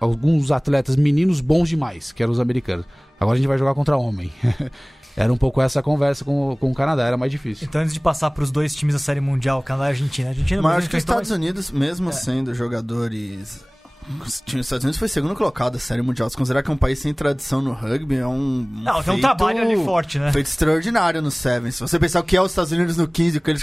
alguns atletas meninos bons demais, que eram os americanos. Agora a gente vai jogar contra homem. era um pouco essa conversa com, o- com o Canadá, era mais difícil. Então, antes de passar para os dois times da Série Mundial, Canadá e Argentina. A Argentina Mas acho que os Estados Unidos, mesmo sendo jogadores. O time dos Estados Unidos foi segundo colocado da Série Mundial. Se considerar que é um país sem tradição no rugby, é um. Não, tem um feito- trabalho ali forte, né? Feito extraordinário no Sevens. Se você pensar o que é os Estados Unidos no 15 e o que eles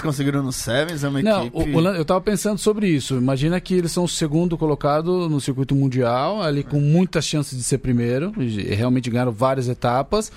conseguiram no Sevens, é uma Não, equipe. o- eu tava pensando sobre isso. Imagina que eles são o segundo colocado no circuito mundial, ali com muitas chances de ser primeiro, e realmente ganharam várias etapas.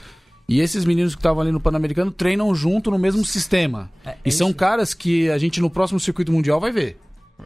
E esses meninos que estavam ali no Pan-Americano treinam junto no mesmo sistema. É, e são isso. caras que a gente no próximo circuito mundial vai ver.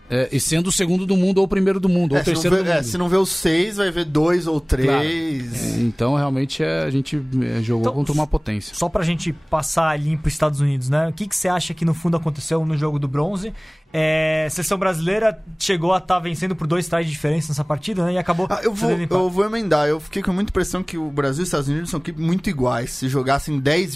É, e sendo o segundo do mundo ou o primeiro do mundo, ou É, o se, não terceiro vê, do é, mundo. se não vê os seis, vai ver dois ou três. Então, realmente, é, a gente é, jogou Então, contra uma potência. Só pra gente passar limpo os Estados Unidos, né? O que, que você acha que no fundo aconteceu no jogo do bronze? É, a seleção brasileira chegou a estar vencendo por dois tries de diferença nessa partida, né? E acabou. Ah, eu, vou, eu vou emendar. Eu fiquei com muita impressão que o Brasil e os Estados Unidos são equipes muito iguais. Se jogassem 10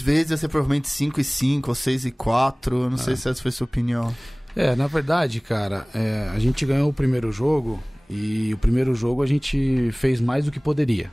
vezes, ia ser provavelmente 5 e 5 ou 6 e 4. Eu não sei se essa foi a sua opinião. É, na verdade, cara, é, a gente ganhou o primeiro jogo e o primeiro jogo a gente fez mais do que poderia.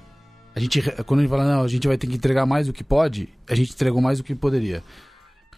A gente, quando a gente fala, não, a gente vai ter que entregar mais do que pode, a gente entregou mais do que poderia.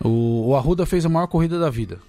O, o Arruda fez a maior corrida da vida,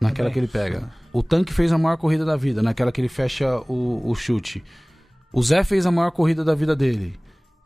naquela Também. que ele pega. O Tanque fez a maior corrida da vida, naquela que ele fecha o, o chute. O Zé fez a maior corrida da vida dele.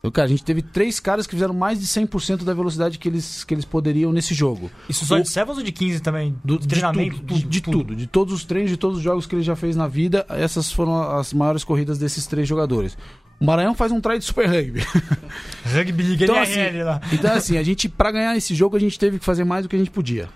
Então, cara, a gente teve três caras que fizeram mais de 100% da velocidade que eles, que eles poderiam nesse jogo. Isso só o- de Sevens ou de 15 também? Do, de treinamento? de, tudo, de, tudo, de todos os treinos, de todos os jogos que ele já fez na vida, essas foram as maiores corridas desses três jogadores. O Maranhão faz um try de Super Rugby. Rugby League Então, NRL lá. Então, assim, a gente, pra ganhar esse jogo, a gente teve que fazer mais do que a gente podia.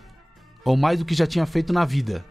Ou mais do que já tinha feito na vida.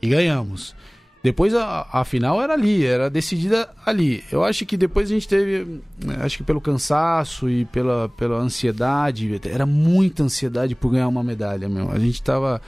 E ganhamos. Depois a, a final era ali, era decidida ali. Eu acho que depois a gente teve, eh, acho que pelo cansaço e pela, pela ansiedade, era muita ansiedade por ganhar uma medalha, meu. A gente tava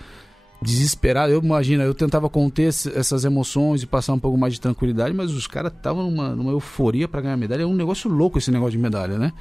desesperado. Eu imagino, eu tentava conter essas emoções e passar um pouco mais de tranquilidade, mas os caras estavam numa, numa euforia pra ganhar medalha. É um negócio louco esse negócio de medalha, né?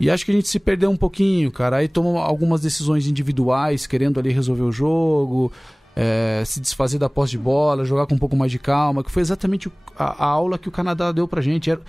E acho que a gente se perdeu um pouquinho, cara. Aí tomou algumas decisões individuais, querendo ali resolver o jogo, é, se desfazer da posse de bola, jogar com um pouco mais de calma, que foi exatamente a, a aula que o Canadá deu pra gente. Era,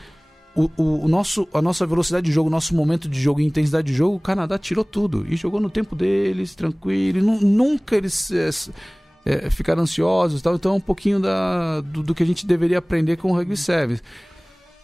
o, o- o nosso, a nossa velocidade de jogo, o nosso momento de jogo e intensidade de jogo, o Canadá tirou tudo. E jogou no tempo deles, tranquilo. nu- nunca eles é, é, ficaram ansiosos tal. Então é um pouquinho da, do, do que a gente deveria aprender com o Rugby Sevens.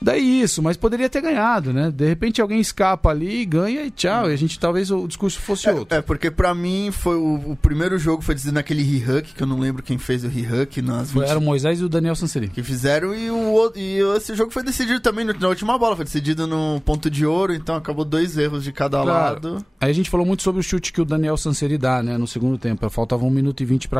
Daí isso, mas poderia ter ganhado, né? De repente alguém escapa ali, ganha e tchau. E a gente talvez o discurso fosse outro. É, é, porque pra mim foi o, o primeiro jogo foi decidido naquele re-huck, que eu não lembro quem fez o re-huck nas Foi, 20 era o Moisés e o Daniel Sanseri. que fizeram e, o, e esse jogo foi decidido também na última bola, foi decidido no ponto de ouro, então acabou dois erros de cada Claro. lado. Aí a gente falou muito sobre o chute que o Daniel Sanseri dá, né, no segundo tempo. Faltava 1 minuto e 20 pra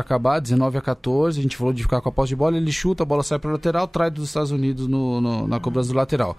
acabar, 19 a 14. A gente falou de ficar com a posse de bola, ele chuta, a bola sai pra lateral, trai dos Estados Unidos no, no- na cobrança do lateral.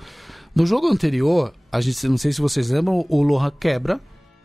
No jogo anterior, a gente, não sei se vocês lembram, o Lohan quebra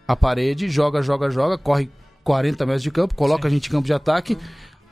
a parede, joga, joga, joga, corre 40 metros de campo, coloca a gente em campo de ataque.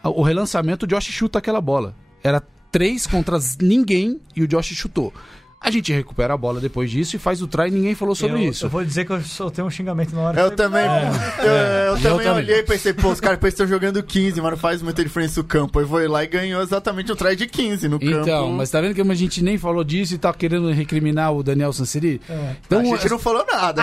O relançamento, o Josh chuta aquela bola. Era três contra ninguém e o Josh chutou. A gente recupera a bola depois disso e faz o try e ninguém falou sobre eu, isso. Eu vou dizer que eu soltei um xingamento na hora. Eu que- também, É. eu, eu Eu também também. olhei e pensei, pô, os caras estão jogando 15, mas não faz muita diferença o campo. Aí foi lá e ganhou exatamente um try de 15 no campo. Então, mas tá vendo que a gente nem falou disso e tá querendo recriminar o Daniel Sanseri? É. Então, a gente não falou nada.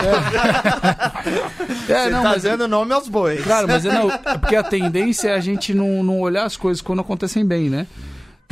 é, Você não, tá mas dando nome aos bois. Claro, mas é, não, é porque a tendência é a gente não, não olhar as coisas quando acontecem bem, né?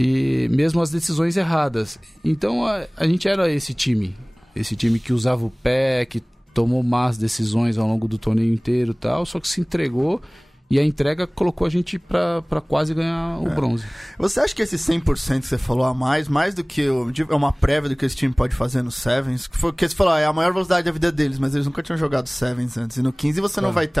E mesmo as decisões erradas. Então a, a gente era esse time. Esse time que usava o pé, que tomou más decisões ao longo do torneio inteiro tal, só que se entregou e a entrega colocou a gente pra, pra quase ganhar o bronze. Você acha que esse 100% que você falou a mais, mais do que o, é uma prévia do que esse time pode fazer no Sevens? Porque você falou, ah, é a maior velocidade da vida deles, mas eles nunca tinham jogado Sevens antes. E no 15 você não É. vai ter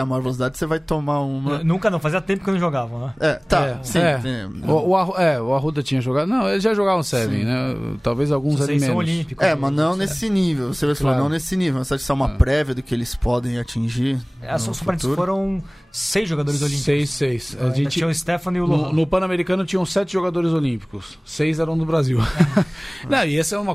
a maior velocidade, você vai tomar uma. Nunca não, fazia tempo que não jogavam, né? É, tá, É, sim. é. é. O, o, Arru- é, o Arruda tinha jogado. Não, eles já jogavam Seven, Sim. né? Talvez alguns ali menos. olímpicos. É, mas não nesse nível. Você falou, Claro. não nesse nível. Você acha que isso é uma É. prévia do que eles podem atingir? É, só, no só parênteses, futuro? foram seis jogadores olímpicos. Seis, seis. A gente, tinha o Stefano e o no, Lohan. no Pan-Americano tinham sete jogadores olímpicos. Seis eram do Brasil. não, e essa é uma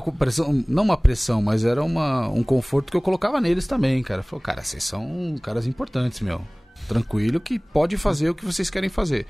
pressão, não uma pressão, mas era uma, um conforto que eu colocava neles também, cara. Falei, cara, vocês são caras importantes, meu. Tranquilo que pode fazer o que vocês querem fazer.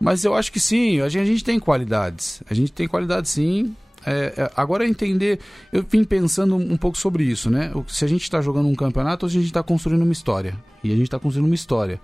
Mas eu acho que sim, a gente, a gente tem qualidades. A gente tem qualidades sim. É, é, agora entender, eu vim pensando um pouco sobre isso, né? Se a gente está jogando um campeonato, ou se a gente está construindo uma história. E a gente está construindo uma história.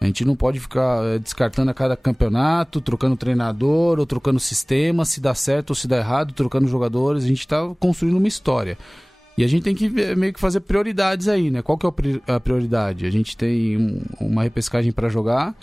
A gente não pode ficar eh, descartando a cada campeonato, trocando treinador ou trocando sistema, se dá certo ou se dá errado, trocando jogadores. A gente está construindo uma história. E a gente tem que meio que fazer prioridades aí, né? Qual que é a pri- a prioridade? A gente tem um- uma repescagem para jogar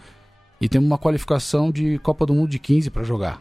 e temos uma qualificação de Copa do Mundo de 15 para jogar.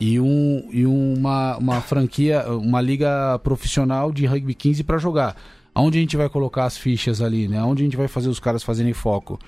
E, um, e uma, uma franquia, uma liga profissional de rugby 15 para jogar. Aonde a gente vai colocar as fichas ali, né? Aonde a gente vai fazer os caras fazerem foco?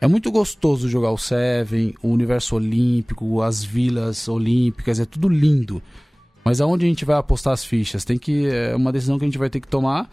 É muito gostoso jogar o Seven, o universo olímpico, as vilas olímpicas, é tudo lindo. Mas aonde a gente vai apostar as fichas? Tem que é uma decisão que a gente vai ter que tomar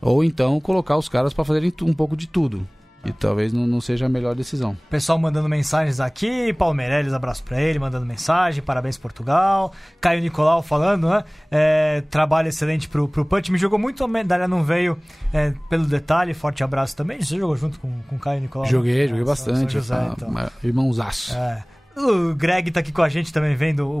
ou então colocar os caras para fazerem um pouco de tudo. E talvez não, não seja a melhor decisão. Pessoal mandando mensagens aqui, Paulo Meirelles, abraço pra ele, mandando mensagem, parabéns Portugal. Caio Nicolau falando, né? É, trabalho excelente pro, pro Punch. Me jogou muito, a medalha não veio é, pelo detalhe, forte abraço também. Você jogou junto com, com o Caio Nicolau? Joguei, né? joguei São- bastante. São José, ah, então. Irmãozaço. É. O Greg tá aqui com a gente também vendo o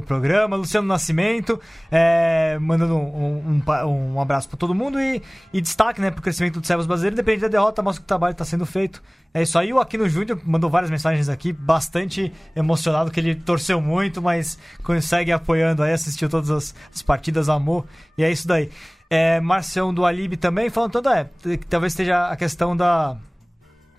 programa. Luciano Nascimento, é, mandando um, um um abraço pra todo mundo e, e destaque né, pro crescimento do Servos Brasileiro. Independente da derrota, mostra que o trabalho tá sendo feito. É isso aí. O Aquino Júnior mandou várias mensagens aqui, bastante emocionado, que ele torceu muito, mas consegue apoiando aí, assistiu todas as, as partidas, amou. E é isso daí. É, Marcião do Alibi também falando todo, é, que talvez esteja a questão da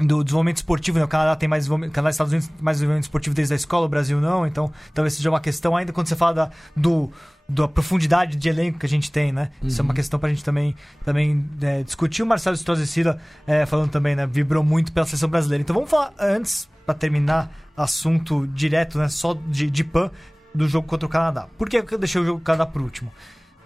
do desenvolvimento esportivo, né? O Canadá tem mais desenvolvimento, Canadá e Estados Unidos mais desenvolvimento esportivo desde a escola, o Brasil não, então talvez seja uma questão ainda quando você fala da, do, da profundidade de elenco que a gente tem, né? Isso é uma questão pra gente também, também é, discutir. O Marcelo Strozicida é, falando também, né? Vibrou muito pela seleção brasileira. Então vamos falar antes, pra terminar, assunto direto, né? Só de, de PAN, do jogo contra o Canadá. Por que eu deixei o jogo do Canadá por último?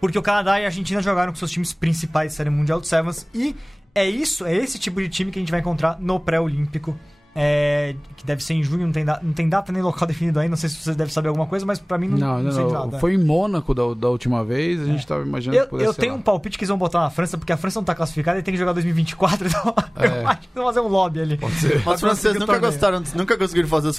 Porque o Canadá e a Argentina jogaram com seus times principais da Série Mundial de Sevens e é isso, é esse tipo de time que a gente vai encontrar no pré-olímpico é, que deve ser em junho, não tem, da- não tem data nem local definido ainda, não sei se vocês devem saber alguma coisa, mas pra mim não, Não, não, não, nada. Foi em Mônaco da, da última vez, a gente tava imaginando Eu, eu tenho lá. um palpite que eles vão botar na França, porque a França não tá classificada e tem que jogar 2024, então É. eu acho que vão fazer um lobby ali. Pode ser. Mas os franceses nunca torneio. gostaram, nunca conseguiram fazer os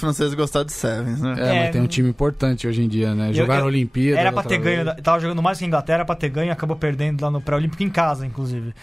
franceses gostar de Sevens, né? É, É, mas tem um time importante hoje em dia, né? Jogaram eu- a Olimpíada. Era pra ter ganho, vez. tava jogando mais que a Inglaterra, era pra ter ganho e acabou perdendo lá no pré-olímpico em casa, inclusive.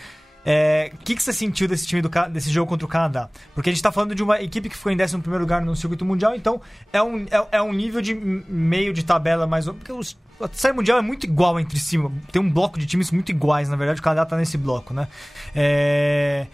É, O que, que você sentiu desse time do, desse jogo contra o Canadá? Porque a gente tá falando de uma equipe que ficou em 11 lugar no circuito mundial, então é um, é, é um nível de meio de tabela mais Porque os, a série mundial é muito igual entre si. Tem um bloco de times muito iguais, na verdade, o Canadá tá nesse bloco, né? É,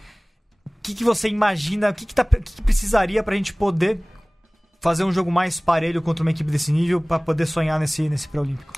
O que, que você imagina? O que, que, tá, que, que precisaria pra gente poder fazer um jogo mais parelho contra uma equipe desse nível pra poder sonhar nesse, nesse pré-olímpico?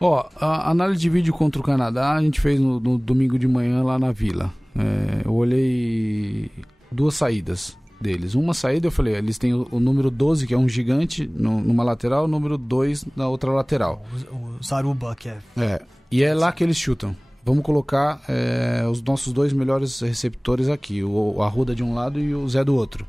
Ó, a análise de vídeo contra o Canadá a gente fez no, no domingo de manhã lá na vila. É, eu olhei duas saídas deles. Uma saída eu falei, eles têm o, o número 12, que é um gigante no- numa lateral, o número 2 na outra lateral. O, o Zaruba, que é. É, e é lá que eles chutam. Vamos colocar é, os nossos dois melhores receptores aqui, o, o Arruda de um lado e o Zé do outro.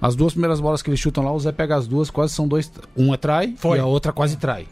As duas primeiras bolas que eles chutam lá, o Zé pega as duas, quase são dois. Uma trai Foi. e a outra quase trai.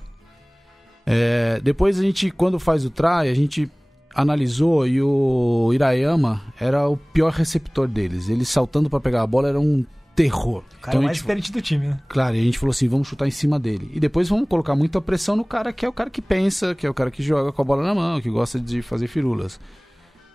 É, depois a gente, quando faz o try, a gente analisou e o Irayama era o pior receptor deles. Ele saltando pra pegar a bola era um terror. O cara Então, a mais gente- diferente do time, né? Claro, e a gente falou assim, vamos chutar em cima dele. E depois vamos colocar muita pressão no cara que é o cara que pensa, que é o cara que joga com a bola na mão, que gosta de fazer firulas.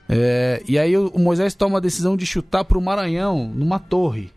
É, e aí o o Moisés toma a decisão de chutar pro Maranhão, numa torre.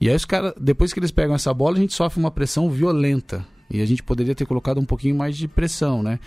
E aí os caras, depois que eles pegam essa bola, a gente sofre uma pressão violenta. E a gente poderia ter colocado um pouquinho mais de pressão, né?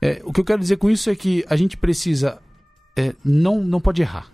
É, o que eu quero dizer com isso é que a gente precisa. é, não, não pode errar.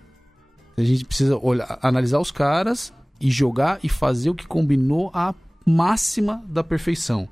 A gente precisa olhar, analisar os caras e jogar e fazer o que combinou à máxima da perfeição.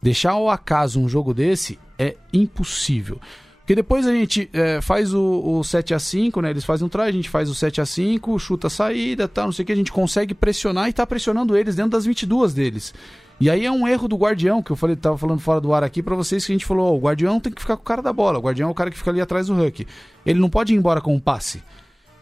Deixar ao acaso um jogo desse é impossível. Porque depois a gente é, faz o, o 7 a 5 né? Eles fazem um try, a gente faz o 7 a 5 chuta a saída, tal, não sei o que, a gente consegue pressionar e tá pressionando eles dentro das 22 deles. E aí é um erro do guardião, que eu falei, tava falando fora do ar aqui pra vocês, que a gente falou, ó, o guardião tem que ficar com o cara da bola, o guardião é o cara que fica ali atrás do Huck. Ele não pode ir embora com um passe.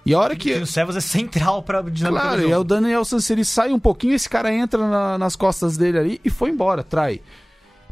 E a hora que... O Sevas é central pra dinâmica Claro, e o Daniel Sanseri sai um pouquinho, esse cara entra na- nas costas dele ali e foi embora, trai.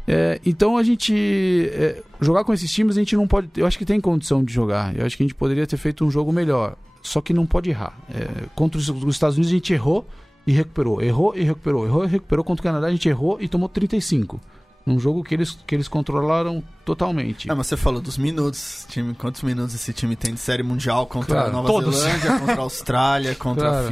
É, então a gente. é, jogar com esses times a gente não pode. Eu acho que tem condição de jogar. Eu acho que a gente poderia ter feito um jogo melhor. Só que não pode errar. É, contra os, os Estados Unidos a gente errou e recuperou. Errou e recuperou. Errou e recuperou. Contra o Canadá a gente errou e tomou 35. Num jogo que eles, que eles controlaram totalmente. Ah, mas você falou dos minutos. Time, quantos minutos esse time tem de série mundial contra Claro, a Nova todos. Zelândia, contra a Austrália, contra Cara, a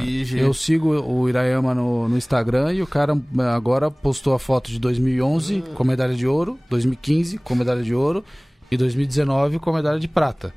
Fiji? Eu sigo o Irayama no, no Instagram e o cara eh, agora postou a foto de 2011 com medalha de ouro, 2015 com medalha de ouro e 2019 com medalha de prata.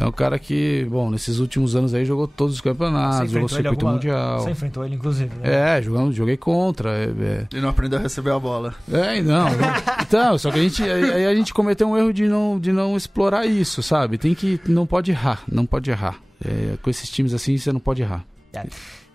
É um cara que, bom, nesses últimos anos aí jogou todos os campeonatos, jogou ele circuito alguma- mundial. Você enfrentou ele, inclusive. né? É, jogando, joguei contra. É, é. Ele não aprendeu a receber a bola. É, não, não. Então, só que a gente, aí aí a gente cometeu um erro de não, de não explorar isso, sabe? Tem que, não pode errar, não pode errar. É, com esses times assim, você não pode errar.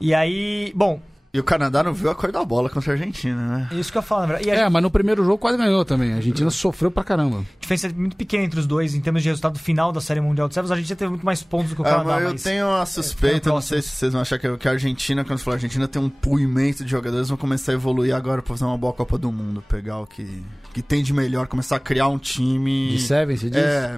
E aí, bom, E o Canadá não viu a cor da bola contra a Argentina, né? isso que eu falo, na verdade. E a É, mas no primeiro jogo quase ganhou também. A Argentina sofreu pra caramba. diferença é muito pequena entre os dois em termos de resultado final da Série Mundial de Sevens. A gente já teve muito mais pontos do que o Ah, Canadá, mas eu mas... tenho uma suspeita, é, não sei se vocês vão achar que, que a Argentina, quando você falar Argentina, tem um pool imenso de jogadores, vão começar a evoluir agora pra fazer uma boa Copa do Mundo. Pegar o que, que tem de melhor, começar a criar um time. De Seven, você diz? É,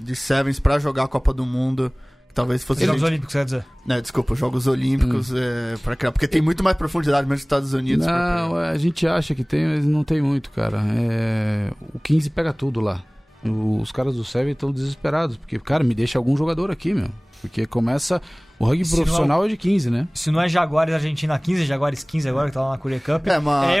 de Sevens pra jogar a Copa do Mundo. Que talvez fosse. Jogos gente- Olímpicos, quer dizer. né, desculpa, os Jogos Olímpicos é, pra criar. Porque tem muito mais profundidade mesmo nos Estados Unidos. pra- Não, a gente acha que tem, mas não tem muito, cara. É, O 15 pega tudo lá. O- Os caras do Seven estão desesperados, porque, cara, me deixa algum jogador aqui, meu. Porque começa. O rugby Se não- profissional é de 15, né? Se não é Jaguares Argentina 15, Jaguares 15 agora, que tá lá na Coreia Cup, É, mas- é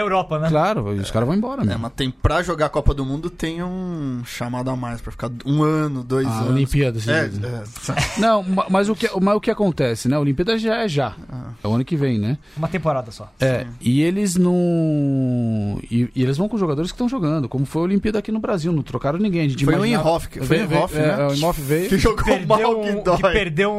Europa, né? Claro, os caras vão embora, É, meu. mas tem pra jogar a Copa do Mundo tem um chamado a mais, pra ficar um ano, dois A anos. Ah, Olimpíada, você É, né? é, Não, ma- mas o, que, mas o que acontece, né? A Olimpíada já é já. Ah. É o ano que vem, né? Uma temporada só. É, e eles não. E, e eles vão com os jogadores que estão jogando, como foi a Olimpíada aqui no Brasil, não trocaram ninguém. A gente Foi o Inhoff, que- foi o Inhoff, é, né? é, o Inhoff veio. que jogou Perdeu mal que um, que perdeu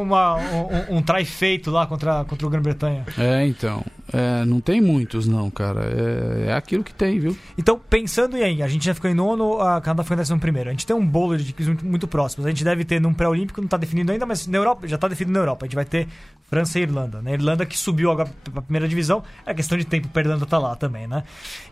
uma, um, um, um try feito lá contra, contra o Grã-Bretanha. É, então. É, não tem muitos, não, cara. É, é aquilo que tem, viu? Então, pensando em aí, a gente já ficou em nono, a Canadá ficou em décimo primeiro. A gente tem um bolo de equipes muito, muito próximos. A gente deve ter num pré-olímpico, não está definido ainda, mas na Europa, já está definido na Europa. A gente vai ter França e Irlanda. Né? Irlanda que subiu agora para a primeira divisão, é questão de tempo para Irlanda tá lá também, né?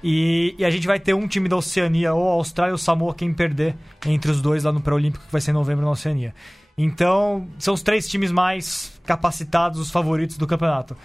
E, e, a gente vai ter um time da Oceania, ou a Austrália ou Samoa, quem perder entre os dois lá no pré-olímpico, que vai ser em novembro na Oceania. Então, são os três times mais capacitados, os favoritos do campeonato.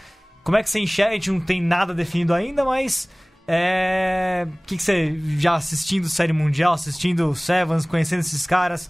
Como é que você enxerga? A gente não tem nada definido ainda, mas. É... O que, que você já assistindo Série Mundial, assistindo Sevens, conhecendo esses caras?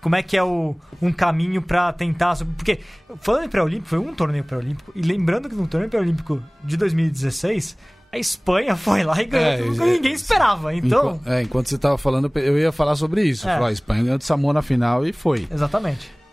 Como é que é o, um caminho para tentar. Porque, falando em pré-olímpico, foi um torneio pré-olímpico, e lembrando que no torneio pré-olímpico de 2016, a Espanha foi lá e ganhou é, tudo que é, ninguém esperava. Então. Enquanto, é, enquanto você estava falando, eu ia falar sobre isso. É. A Espanha ganhou de Samoa na final e foi. Exatamente.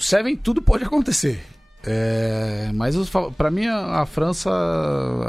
Seven, tudo pode acontecer. É, mas para mim a, a, França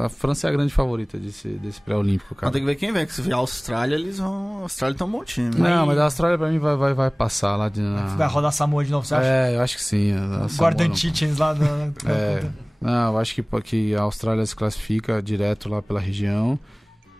a França é a grande favorita desse, desse pré-olímpico, cara. Tem que ver quem vem, que se vier a Austrália, eles vão. A Austrália tá um bom time. Não, Aí... mas a Austrália para mim vai, vai, vai passar lá de. Na... Vai rodar Samoa de novo, você acha? É, eu acho que sim. Gordon Tietjens lá do... é, Não, eu acho que, que a Austrália se classifica direto lá pela região.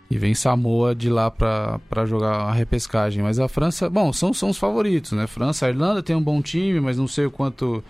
E vem Samoa de lá para jogar a repescagem. Mas a França, bom, são, são os favoritos, né? França, a Irlanda tem um bom time, mas não sei o quanto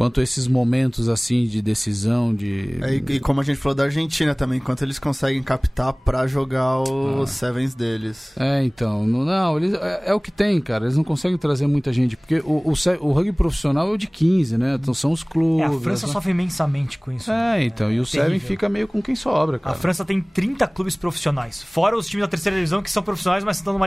quanto a esses momentos assim de decisão de é, e, e, como a gente falou da Argentina também quanto eles conseguem captar para jogar os ah. sevens deles é então não, não eles, é, é, o que tem cara eles não conseguem trazer muita gente porque o, o, o rugby profissional é o de 15 né então são os clubes é, a França né? sofre imensamente com isso é né? então é, e o terrível. seven fica meio com quem sobra cara. a França tem 30 clubes profissionais fora os times da terceira divisão que são profissionais mas estão numa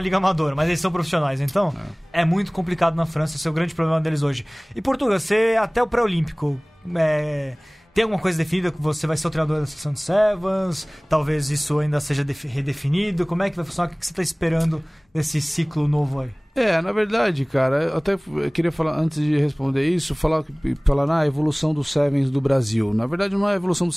liga amadora mas eles são profissionais então é, é muito complicado na França esse é o grande problema deles hoje e Portugal você até o pré-olímpico. É, tem alguma coisa definida que você vai ser o treinador da seção de Sevens? Talvez isso ainda seja redefinido? Como é que vai funcionar? O que você está esperando desse ciclo novo aí? É, na verdade, cara, eu até queria falar, antes de responder isso, falar, falar na evolução dos Sevens do Brasil. Na verdade, não é a evolução dos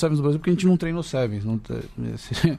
Sevens do Brasil, porque a gente não treina os Sevens. Não,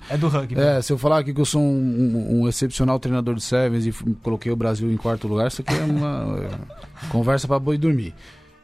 é do rugby. É, se eu falar aqui que eu sou um, um, excepcional treinador de Sevens e coloquei o Brasil em quarto lugar, isso aqui é uma é, conversa para boi dormir.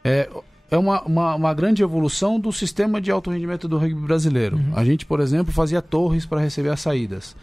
É, é uma, uma, uma, grande evolução do sistema de alto rendimento do rugby brasileiro. Uhum. A gente, por exemplo, fazia torres para receber as saídas.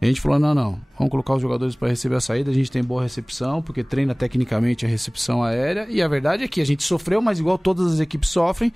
E a gente falou: não, não, vamos colocar os jogadores para receber a saída. A gente tem boa recepção, porque treina tecnicamente a recepção aérea. E a verdade é que a gente sofreu, mas igual todas as equipes sofrem.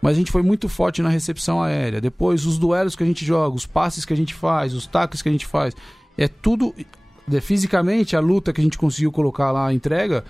Mas a gente foi muito forte na recepção aérea. Depois, os duelos que a gente joga, os passes que a gente faz, os taques que a gente faz. É tudo. Fisicamente, a luta que a gente conseguiu colocar lá, a entrega,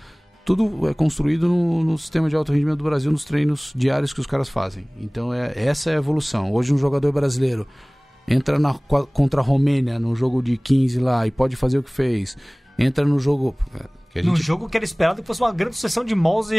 tudo é construído no, no, sistema de alto rendimento do Brasil, nos treinos diários que os caras fazem. Então é essa é a evolução. Hoje um jogador brasileiro entra na, contra a Romênia no jogo de 15 lá e pode fazer o que fez. Entra no jogo que gente... No jogo que era esperado que fosse uma grande sucessão de mouse.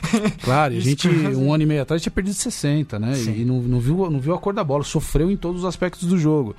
Claro, e a gente, um ano e meio atrás, tinha perdido 60, né? Sim. E não, não, viu, não viu a cor da bola, sofreu em todos os aspectos do jogo.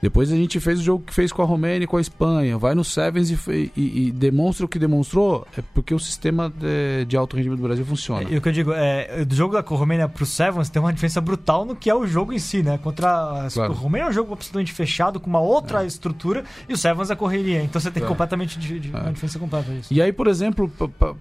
Depois a gente fez o jogo que fez com a Romênia e com a Espanha. Vai no Sevens e, e, e demonstra o que demonstrou, é porque o sistema de, de, alto rendimento do Brasil funciona. E o que eu digo, é, do jogo da Romênia pro Sevens tem uma diferença brutal no que é o jogo em si, né? Contra claro. a Romênia é um jogo absolutamente fechado, com uma outra é. estrutura, e o Sevens é correria. Então você tem é. completamente de, uma diferença completa isso. E aí, por exemplo,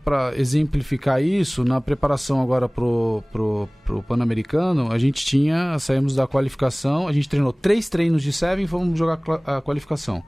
para exemplificar isso, na preparação agora pro, pro, pro Pan-Americano, a gente tinha, saímos da qualificação, a gente treinou três treinos de Sevens e fomos jogar a qualificação.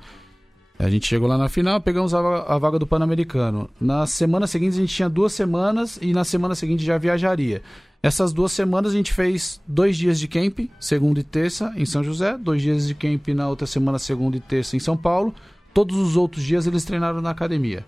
A gente chegou lá na final, pegamos a, a vaga do Pan-Americano. Na semana seguinte a gente tinha duas semanas e na semana seguinte já viajaria. Essas duas semanas a gente fez dois dias de camp, segunda e terça, em São José, dois dias de camp na outra semana, segunda e terça, em São Paulo. Todos os outros dias eles treinaram na academia.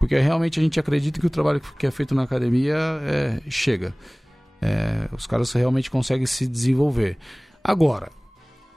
Porque realmente a gente acredita que o trabalho que é feito na academia é, chega. É, os caras realmente conseguem se desenvolver. Agora,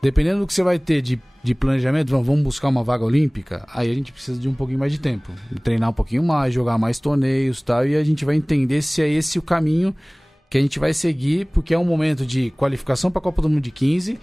dependendo do que você vai ter de, de planejamento, vamos buscar uma vaga olímpica, aí a gente precisa de um pouquinho mais de tempo. Treinar um pouquinho mais, jogar mais torneios tal, e a gente vai entender se é esse o caminho que a gente vai seguir, porque é um momento de qualificação para a Copa do Mundo de 15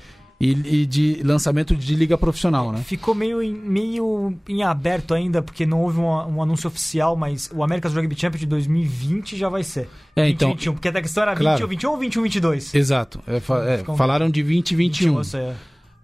e, e, de lançamento de liga profissional, né? Ficou meio em, meio em aberto ainda, porque não houve um, um anúncio oficial, mas o America's Rugby Champion de 2020 já vai ser. É, 20, então, 21, porque a questão era claro. 20 ou 21 ou 21 22. Exato. É, é, falaram de 20 e 21. 21 é.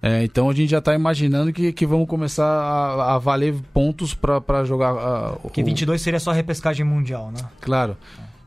É, então a gente já está imaginando que, que vamos começar a, a valer pontos para jogar. Uh, que 22 seria só repescagem mundial, né? Claro.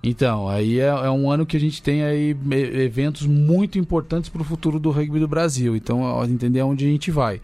Então, aí é, é, um ano que a gente tem aí eventos muito importantes para o futuro do rugby do Brasil. Então, entender onde a gente vai.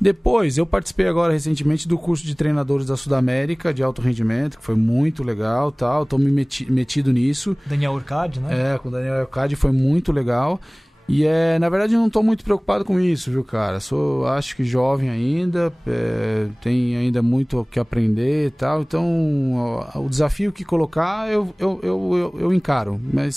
Depois, eu participei agora recentemente do curso de treinadores da Sudamérica de alto rendimento, que foi muito legal, tal. Estou me meti, metido nisso. Daniel Urcade, né? É, com o Daniel Urcade foi muito legal. E é, na verdade, não estou muito preocupado com isso, viu, cara? Sou, acho que jovem ainda, é, tem ainda muito o que aprender e tal. Então, o, o desafio que colocar, eu, eu, eu, eu, eu encaro, mas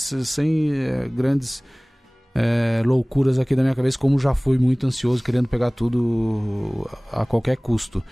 sem é, grandes é, loucuras aqui da minha cabeça, como já fui muito ansioso, querendo pegar tudo a qualquer custo.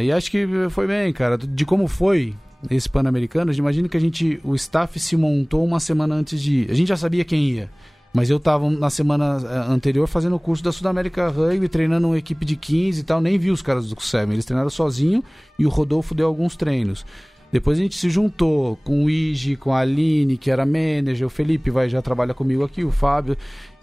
E acho que foi bem, cara. De como foi esse Pan-Americano, imagina que a gente, o staff se montou uma semana antes de ir. A gente já sabia quem ia. Mas eu tava na semana eh, anterior fazendo o curso da Sudamérica Rugby, treinando uma equipe de 15 e tal, nem vi os caras do Seven, eles treinaram sozinho e o Rodolfo deu alguns treinos. Depois a gente se juntou com o Igi, com a Aline, que era manager, o Felipe vai já trabalha comigo aqui, o Fábio.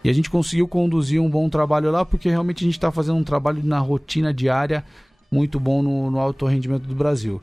E a gente conseguiu conduzir um bom trabalho lá, porque realmente a gente está fazendo um trabalho na rotina diária muito bom no, no alto rendimento do Brasil.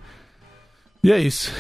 E é isso.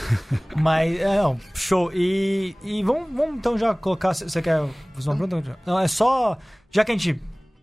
Mas, é, não, show. E, e vamos, vamos então já colocar. Você quer fazer uma pergunta? Não, é só. Já que a gente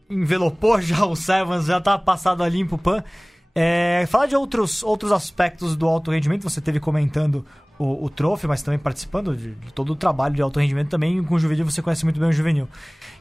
envelopou já o Sevens, já tá passado a limpo o PAN. É, falar de outros, outros aspectos do alto rendimento, você teve comentando o, o Trophy, mas também participando de, de, todo o trabalho de alto rendimento também. Com o juvenil, você conhece muito bem o juvenil.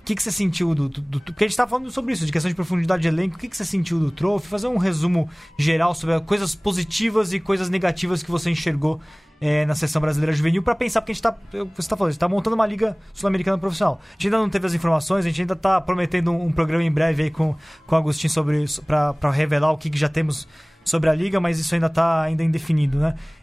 O que, que você sentiu do, do, do. Porque a gente estava falando sobre isso, de questão de profundidade de elenco. O que, que você sentiu do Trophy? Fazer um resumo geral sobre coisas positivas e coisas negativas que você enxergou é, na seleção brasileira juvenil para pensar, porque a gente está você está falando, está montando uma liga sul-americana profissional. A gente ainda não teve as informações, a gente ainda está prometendo um, um, programa em breve aí com, com o Agostinho sobre para revelar o que, que já temos sobre a liga, mas isso ainda está ainda indefinido, né?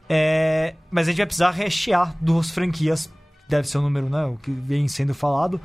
É, mas a gente vai precisar rechear duas franquias, deve ser o número, né? O que vem sendo falado,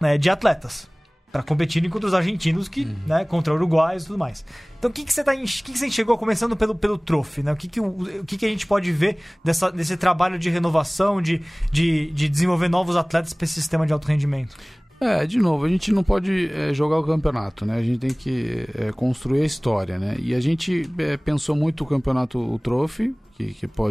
né, de atletas. Para competirem contra os argentinos, que, uhum. né, contra uruguaios e tudo mais. Então, o que, que você tá, que, que você enxergou, começando pelo, pelo Trophy, né? O, que, que, o, o que, que a gente pode ver dessa, desse trabalho de renovação, de, de, de desenvolver novos atletas para esse sistema de alto rendimento? É, de novo, a gente não pode é, jogar o campeonato, né? A gente tem que é, construir a história, né? E a gente é, pensou muito o campeonato, o Trophy, que, que pô, a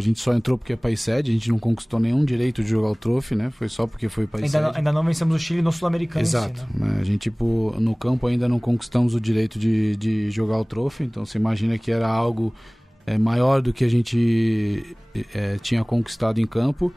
gente só entrou porque é país sede, a gente não conquistou nenhum direito de jogar o Trophy, né? Foi só porque foi país ainda sede. Não, ainda não vencemos o Chile no Sul-Americano. Exato. Si, né? A gente, tipo, no campo ainda não conquistamos o direito de, de jogar o Trophy, então você imagina que era algo é, maior do que a gente é, tinha conquistado em campo.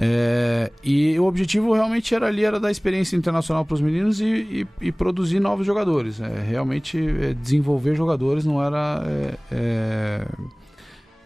É, e o objetivo realmente era ali era dar experiência internacional para os meninos e, e, e, produzir novos jogadores. É, realmente é, desenvolver jogadores não era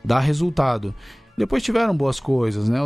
dar resultado. Depois tiveram boas coisas, né?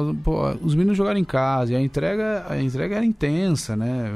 Os, meninos jogaram em casa e a entrega, a entrega era intensa, né?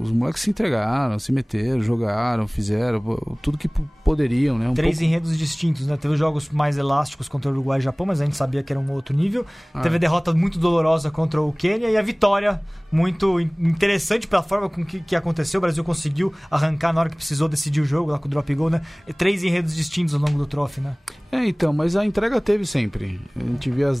Os moleques se entregaram, se meteram, jogaram, fizeram tudo que poderiam, né? Um Três pouco... enredos distintos, né? Teve jogos mais elásticos contra o Uruguai e Japão, mas a gente sabia que era um outro nível. Ah. Teve a derrota muito dolorosa contra o Quênia e a vitória muito interessante pela forma com que, que aconteceu. O Brasil conseguiu arrancar na hora que precisou decidir o jogo, lá com o drop goal, né? Três enredos distintos ao longo do trofe, né? É, então, mas a entrega teve sempre. A gente as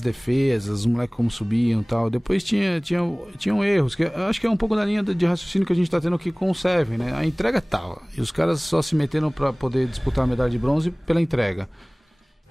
defesas, os moleques como subiam e tal. Depois tinha, tinha, tinham erros, que acho que é um pouco da linha de raciocínio que a gente está tendo aqui com o Seven, né? A entrega tava. E os caras só se meteram para poder disputar a medalha de bronze pela entrega.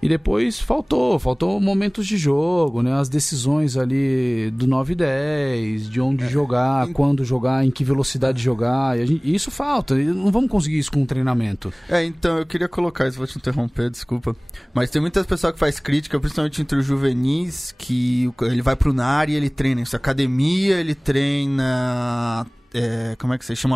E depois faltou, faltou momentos de jogo, né? As decisões ali do 9 e 10, de onde é, jogar, em... quando jogar, em que velocidade jogar. Gente, isso falta. Não vamos conseguir isso com um treinamento. É, então eu queria colocar isso, vou te interromper, desculpa. Mas tem muitas pessoas que faz crítica, principalmente entre os juvenis, que ele vai pro NAR e ele treina isso. Academia, ele treina é, como é que se chama?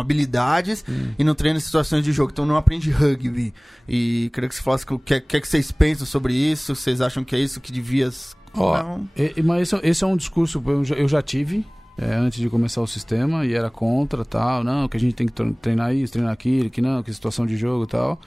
Habilidades hum. e não treina situações de jogo. Então não aprende rugby. E queria que você falasse o que, que, é que vocês pensam sobre isso. Vocês acham que é isso que devia. Oh, e, mas esse, esse, é um discurso eu já, eu já tive. É, antes de começar o sistema e era contra tal, não, que a gente tem que treinar isso, treinar aquilo, que não, que situação de jogo tal.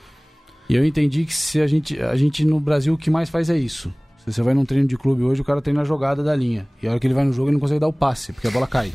E eu entendi que se a gente, a gente no Brasil o que mais faz é isso. Se você vai num treino de clube hoje, o cara treina a jogada da linha. E a hora que ele vai no jogo, ele não consegue dar o passe, porque a bola cai.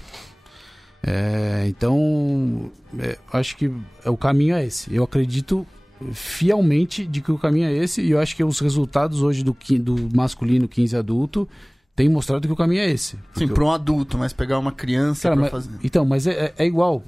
É, então, é, acho que o caminho é esse. Eu acredito fielmente de que o caminho é esse e eu acho que os resultados hoje do, do masculino 15 adulto têm mostrado que o caminho é esse. Sim, para um adulto, mas pegar uma criança Cara, mas, fazer... Então, mas é, é, é, igual.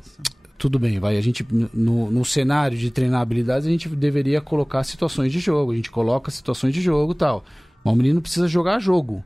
Tudo bem, vai. A gente, no, no cenário de treinar habilidades, a gente deveria colocar situações de jogo. A gente coloca situações de jogo tal. Mas o menino precisa jogar jogo.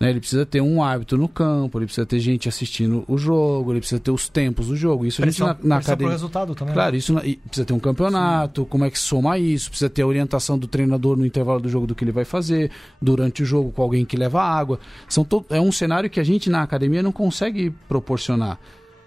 Né? Ele precisa ter um árbitro no campo, ele precisa ter gente assistindo o jogo, ele precisa ter os tempos do jogo. Isso Pressão, a gente na, na academia. resultado também. Claro, né? isso na- precisa ter um campeonato, como é que soma isso, precisa ter a orientação do treinador no intervalo do jogo do que ele vai fazer, durante o jogo com alguém que leva água. São to- é um cenário que a gente na academia não consegue proporcionar.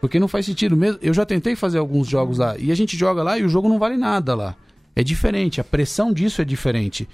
Porque não faz sentido mesmo. Eu já tentei fazer alguns jogos lá e a gente joga lá e o jogo não vale nada lá. É diferente, a pressão disso é diferente.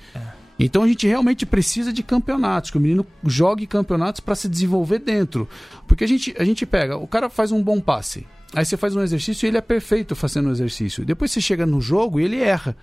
Então a gente realmente precisa de campeonatos, que o menino jogue campeonatos para se desenvolver dentro. Porque a gente, a gente pega, o cara faz um bom passe. Aí você faz um exercício e ele é perfeito fazendo o exercício. Depois você chega no jogo e ele erra.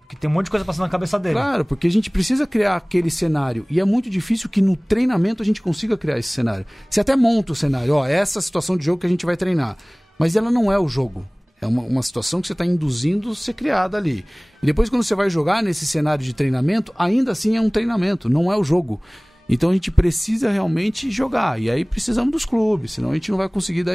Porque tem um monte de coisa passando na cabeça dele. Claro, porque a gente precisa criar aquele cenário. E é muito difícil que no treinamento a gente consiga criar esse cenário. Você até monta o cenário, ó, essa situação de jogo que a gente vai treinar. Mas ela não é o jogo. É uma, uma situação que você está induzindo ser criada ali. E depois, quando você vai jogar nesse cenário de treinamento, ainda assim é um treinamento, não é o jogo. Então a gente precisa realmente jogar. E aí precisamos dos clubes, senão a gente não vai conseguir dar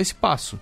esse passo.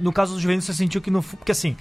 No caso do Juventus, você sentiu que fu- Porque assim.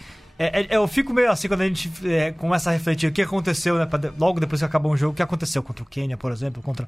É- é- eu fico meio assim quando a gente é, começa a refletir o que aconteceu, né? logo depois que acabou um jogo, o que aconteceu contra o Quênia, por exemplo, contra.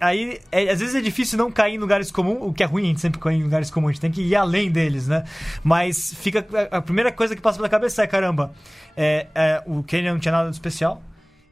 Aí, é- às vezes é difícil não cair em lugares comuns, o que é ruim, a gente sempre cai em lugares comuns, a gente tem que ir além deles, né? Mas fica. A primeira coisa que passa pela cabeça é: caramba, é, é, o Quênia não tinha nada de especial.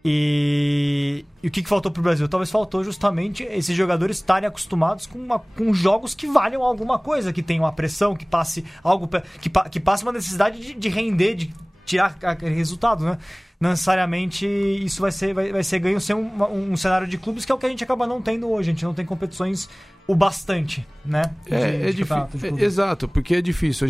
E, e o que, que faltou pro Brasil? Talvez faltou justamente esses jogadores estarem acostumados com, uma- com jogos que valham alguma coisa, que tenham uma pressão, que passe algo que, que passe uma necessidade de, de render, de tirar aquele resultado, né? Não necessariamente isso vai ser, vai, vai ser ganho sem um, uma- um cenário de clubes que é o que a gente acaba não tendo hoje. A gente não tem competições o bastante, né? De- É, de é difícil. campeonato de clubes. exato, porque é difícil. A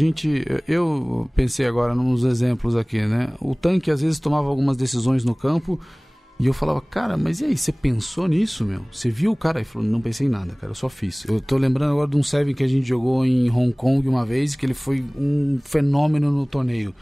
gente. Eu pensei agora nos exemplos aqui, né? O tanque às vezes tomava algumas decisões no campo e eu falava, cara, mas e aí, você pensou nisso, meu? Você viu o cara? Ele falou, não pensei em nada, cara, eu só fiz. Eu tô lembrando agora de um Seven que a gente jogou em Hong Kong uma vez, que ele foi um fenômeno no torneio.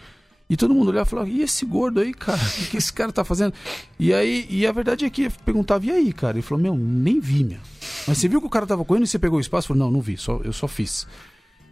E todo mundo olhava e falava, e esse gordo aí, cara? O que esse cara tá fazendo? E aí, e a verdade é que eu perguntava, e aí, cara? Ele falou, meu, nem vi, meu. Mas você viu que o cara tava correndo e você pegou o espaço? Eu falei, não, não vi, só, eu só fiz.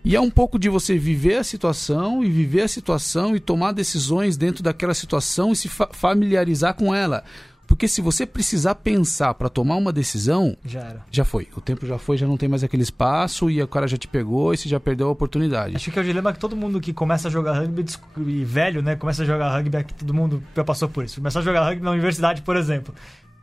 E é um pouco de você viver a situação e viver a situação e tomar decisões dentro daquela situação e se fa- familiarizar com ela. Porque se você precisar pensar para tomar uma decisão, Já era. já foi. O tempo já foi, já não tem mais aquele espaço e o cara já te pegou e você já perdeu a oportunidade. Acho que é o dilema que todo mundo que começa a jogar rugby e velho, né? Começa a jogar rugby aqui, todo mundo já passou por isso. Começar a jogar rugby na universidade, por exemplo.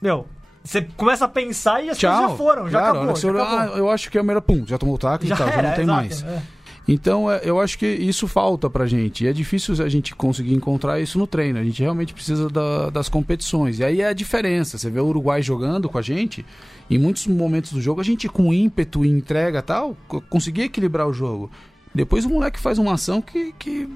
Meu, você começa a pensar e as coisas já foram, já Claro, acabou. você já acabou. ah, eu acho que é o melhor. Pum, já tomou o taco e tal, já não tem exato, mais. é. Então, é, eu acho que isso falta pra gente. E é difícil a gente conseguir encontrar isso no treino. A gente realmente precisa da- das competições. E aí é a diferença. Você vê o Uruguai jogando com a gente, em muitos momentos do jogo, a gente com ímpeto e entrega tal, co- conseguia equilibrar o jogo. Depois o moleque faz uma ação que, que,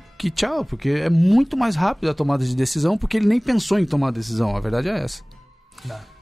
que tchau, porque é muito mais rápido a tomada de decisão, porque ele nem pensou em tomar a decisão. A verdade é essa.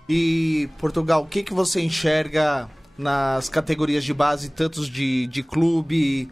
E, Portugal, o que, que você enxerga nas categorias de base, tantos de, de clube,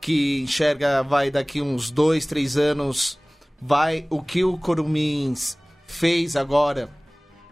que enxerga, vai daqui uns dois, três anos, vai o que o Corumins fez agora,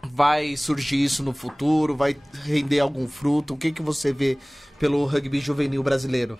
vai surgir isso no futuro, vai render algum fruto? O que, que você vê pelo rugby juvenil brasileiro?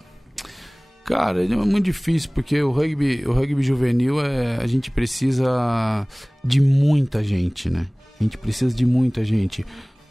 Cara, é muito difícil, porque o rugby, o rugby juvenil, é, a gente precisa de muita gente, né? A gente precisa de muita gente.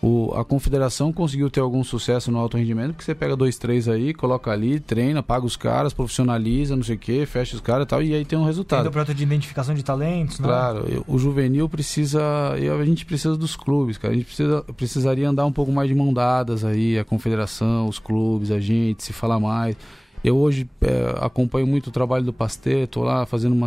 O, a confederação conseguiu ter algum sucesso no alto rendimento, porque você pega dois, três aí, coloca ali, treina, paga os caras, profissionaliza, não sei o que, fecha os caras e tal, e aí tem um Tem resultado. o projeto de identificação de talentos, né? Claro, eu- o juvenil precisa. eu- a gente precisa dos clubes, cara. A gente precisa, precisaria andar um pouco mais de mão dadas aí, a confederação, os clubes, a gente, se falar mais. Eu hoje é, acompanho muito o trabalho do Pasteur, tô lá fazendo uma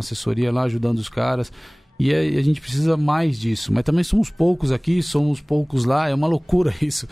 assessoria lá, ajudando os caras. E é- a gente precisa mais disso. Mas também somos poucos aqui, somos poucos lá, é uma loucura isso.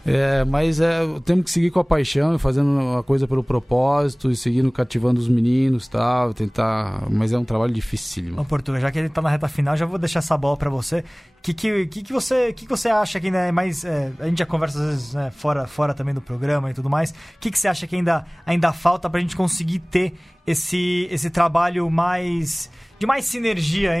É, mas é, temos que seguir com a paixão e fazendo a coisa pelo propósito e seguindo cativando os meninos e tal, tentar. Mas é um trabalho dificílimo. Ô, Portugal, já que ele tá na reta final, já vou deixar essa bola pra você. O que, que, que, você, que, que você acha que ainda é mais. é, a gente já conversa às vezes né, fora, fora também do programa e tudo mais. O que, que você acha que ainda, ainda falta pra gente conseguir ter esse, esse trabalho mais. De mais sinergia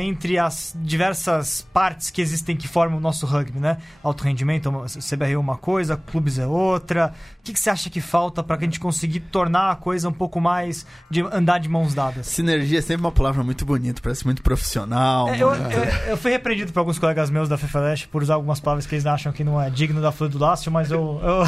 entre as diversas partes que existem que formam o nosso rugby, né? Alto rendimento, CBR é uma coisa, clubes é outra. O que, que você acha que falta pra que a gente conseguir tornar a coisa um pouco mais. de andar de mãos dadas? Sinergia é sempre uma palavra muito bonita, parece muito profissional. É, eu, muito- eu- eu fui repreendido por alguns colegas colegas meus da FEFELESH por usar algumas palavras que eles acham que não é digno da flor do lácio, mas eu eu,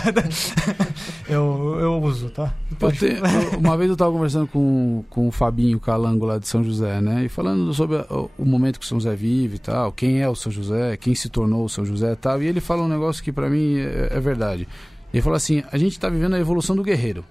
eu, eu, uso, tá? Pode... Te, uma vez eu estava conversando com, com o Fabinho Calango lá de São José, né? E falando sobre o, momento que o São José vive e tal, quem é o São José, quem se tornou o São José e tal. E ele fala um negócio que para mim é, é verdade. Ele falou assim: a gente está vivendo a evolução do guerreiro.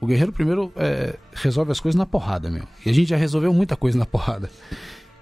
O guerreiro primeiro é, resolve as coisas na porrada, meu. E a gente já resolveu muita coisa na porrada.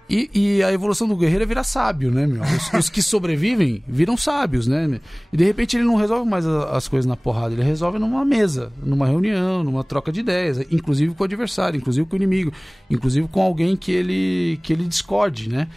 E, e, a evolução do guerreiro é virar sábio, né, meu? Os, os, que sobrevivem viram sábios, né? E de repente ele não resolve mais as coisas na porrada, ele resolve numa mesa, numa reunião, numa troca de ideias, inclusive com o adversário, inclusive com o inimigo, inclusive com alguém que ele, que ele discorde, né?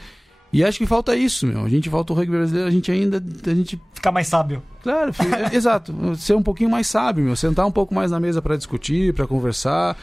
E acho que falta isso, meu. A gente volta ao rugby brasileiro, a gente ainda. A gente... Ficar mais sábio. Claro, é, exato. Ser um pouquinho mais sábio, meu. Sentar um pouco mais na mesa para discutir, para conversar.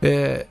É,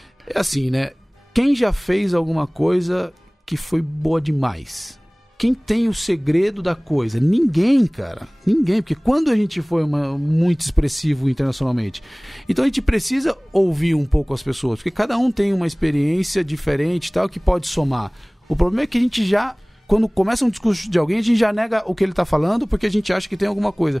é assim, né? Quem já fez alguma coisa que foi boa demais? Quem tem o segredo da coisa? Ninguém, cara. Ninguém. Porque quando a gente foi uma, muito expressivo internacionalmente? Então a gente precisa ouvir um pouco as pessoas. Porque cada um tem uma experiência diferente tal que pode somar. O problema é que a gente já quando começa um discurso de alguém, a gente já nega o que ele está falando porque a gente acha que tem alguma coisa.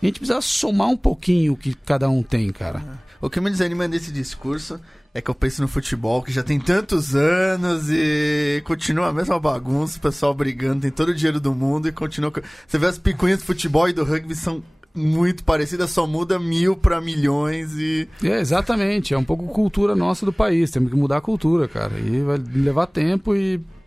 A gente precisa somar um pouquinho o que cada um tem, cara. É. O que me desanima nesse discurso é que eu penso no futebol que já tem tantos anos e continua a mesma bagunça, o pessoal brigando, tem todo o dinheiro do mundo e continua. Você vê as picuinhas do futebol e do rugby são muito parecida, só muda mil para milhões e. É, exatamente. É um pouco cultura nossa do país. Temos que mudar a cultura, cara. E vai levar tempo e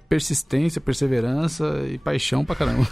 persistência, perseverança e paixão pra caramba.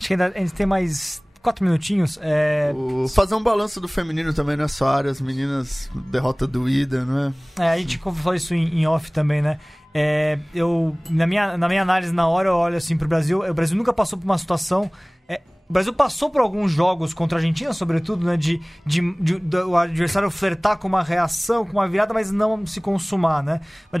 Acho que ainda a gente tem mais quatro minutinhos. É... O... Fazer um balanço do feminino também nessa é área, as meninas, derrota doída, não é? É, a gente falou isso em, em off também, né? É, eu, na, minha, na minha análise, na hora, eu olho assim pro Brasil. O Brasil nunca passou por uma situação. É, o Brasil passou por alguns jogos contra a Argentina, sobretudo, né? De, de, de, de, o adversário flertar com uma reação, com uma virada, mas não se consumar, né? Mas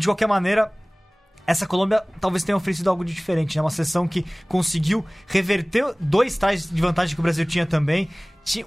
de qualquer maneira, essa Colômbia talvez tenha oferecido algo de diferente, né? Uma seleção que conseguiu reverter dois tais de vantagem que o Brasil tinha também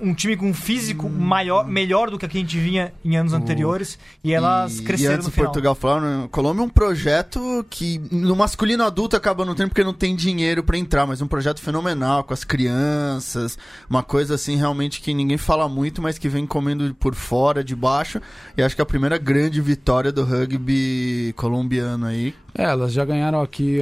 um time com um físico hum. maior, melhor do que a que a gente vinha em anos anteriores e elas e, cresceram e antes no final. Portugal falaram, Colômbia é um projeto que no masculino adulto acaba não tendo porque não tem dinheiro para entrar, mas um projeto fenomenal com as crianças, uma coisa assim realmente que ninguém fala muito, mas que vem comendo por fora, de baixo, e acho que é a primeira grande vitória do rugby colombiano aí. É, elas já ganharam aqui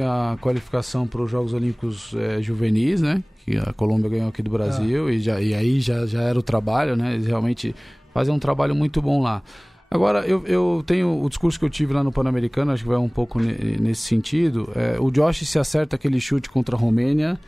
a qualificação para os Jogos Olímpicos é, Juvenis, né? Que a Colômbia ganhou aqui do Brasil e, já, e aí já, já era o trabalho, né? Eles realmente fazem um trabalho muito bom lá. Agora, eu, eu tenho o discurso que eu tive lá no Pan-Americano, acho que vai um pouco nesse sentido. É, o Josh, se acerta aquele chute contra a Romênia,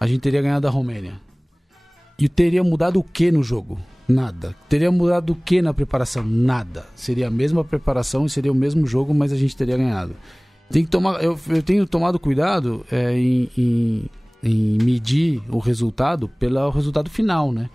a gente teria ganhado a Romênia. E teria mudado o que no jogo? Nada. Teria mudado o que na preparação? Nada. Seria a mesma preparação e seria o mesmo jogo, mas a gente teria ganhado. Tem que tomar, eu, eu tenho tomado cuidado é, em, em em medir o resultado pelo resultado final, né?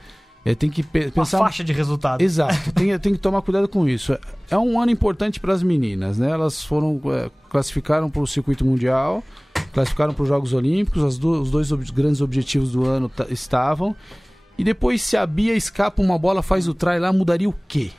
É, tem que pe pensar. Uma faixa de resultado. Exato, tem, tem que tomar cuidado com isso. É um ano importante para as meninas, né? Elas foram é, classificaram para o circuito mundial, classificaram para os Jogos Olímpicos, do, os dois ob grandes objetivos do ano estavam. E depois, se a Bia escapa uma bola, faz o try lá, mudaria o quê?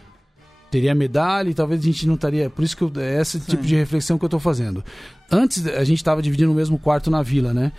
Teria medalha e talvez a gente não estaria. Por isso que eu, é esse Sim. tipo de reflexão que eu estou fazendo. Antes, a gente estava dividindo o mesmo quarto na vila, né?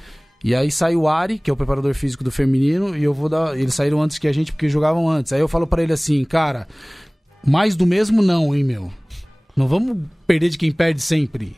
E aí sai o Ari, que é o preparador físico do feminino, e eu vou dar. Eles saíram antes que a gente porque jogavam antes. Aí eu falo para ele assim, cara, mais do mesmo não, hein, meu. Não vamos perder de quem perde sempre.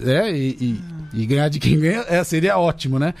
É, e, e, e ganhar de quem ganha é, seria ótimo, né?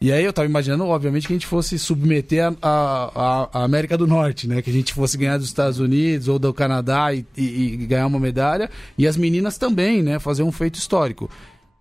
E aí eu tava imaginando, obviamente, que a gente fosse submeter a, a, a, América do Norte, né? Que a gente fosse ganhar dos Estados Unidos ou do Canadá e, e, e ganhar uma medalha. E as meninas também, né? Fazer um feito histórico.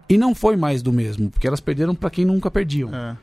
E não foi mais do mesmo, porque elas perderam para quem nunca perdiam. É.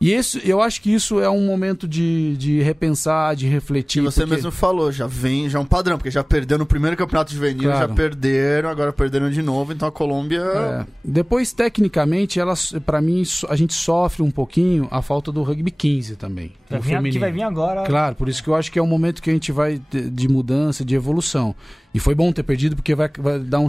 E isso, eu acho que isso é um momento de, de repensar, de refletir. E você porque... mesmo falou, já vem, já é um padrão, porque já perdeu no primeiro campeonato juvenil, claro. já perderam, agora perderam de novo, então a Colômbia. É. Depois, tecnicamente, elas, para mim, a gente sofre um pouquinho a falta do rugby 15 também. Vai vir, que vai vir agora. Claro, por isso que eu acho que é um momento que a gente vai de, de mudança, de evolução. E foi bom ter perdido porque vai, vai dar um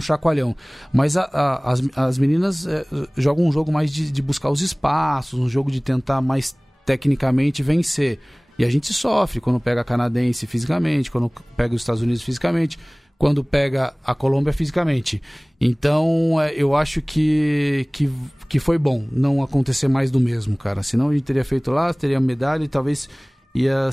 chacoalhão. Mas a, a, as, as meninas é, jogam um jogo mais de, de buscar os espaços, um jogo de tentar mais tecnicamente vencer. E a gente sofre quando pega a canadense fisicamente, quando pega os Estados Unidos fisicamente. Quando pega a Colômbia fisicamente. Então, é, eu acho que, que, que foi bom não acontecer mais do mesmo, cara. Senão a gente teria feito lá, teria medalha e talvez ia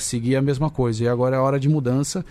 seguir a mesma coisa. E agora é hora de mudança.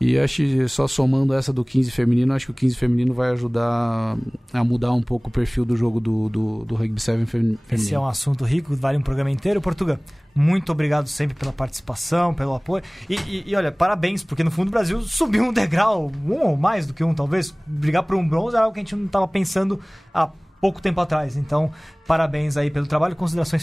E acho que só somando essa do 15 feminino, acho que o 15 feminino vai ajudar a mudar um pouco o perfil do jogo do, do, do Rugby 7 feminino. Esse é um assunto rico, vale um programa inteiro. Portugal, muito obrigado sempre pela participação, pelo apoio. E, e, e, olha, parabéns, porque no fundo o Brasil subiu um degrau, um ou mais do que um, talvez. Brigar por um bronze era algo que a gente não estava pensando há pouco tempo atrás. Então, parabéns aí pelo trabalho considerações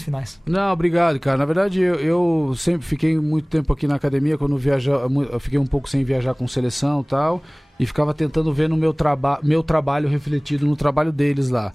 finais. Não, obrigado, cara. Na verdade, eu, eu sempre fiquei muito tempo aqui na academia, quando viaja, fiquei um pouco sem viajar com seleção e tal, e ficava tentando ver no meu, traba meu trabalho refletido no trabalho deles lá.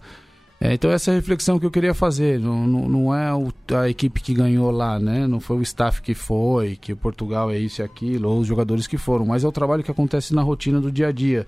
É, então essa é a reflexão que eu queria fazer. Não, não, não é o, a equipe que ganhou lá, né? Não foi o staff que foi, que Portugal é isso e aquilo, ou os jogadores que foram, mas é o trabalho que acontece na rotina do dia a dia.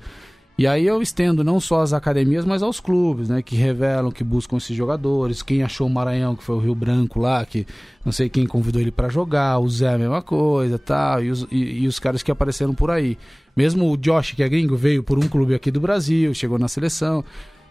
E aí eu estendo não só às academias, mas aos clubes, né? Que revelam, que buscam esses jogadores. Quem achou o Maranhão, que foi o Rio Branco lá, que não sei quem convidou ele para jogar, o Zé a mesma coisa, tal, e os, e, e os caras que apareceram por aí. Mesmo o Josh, que é gringo, veio por um clube aqui do Brasil, chegou na seleção.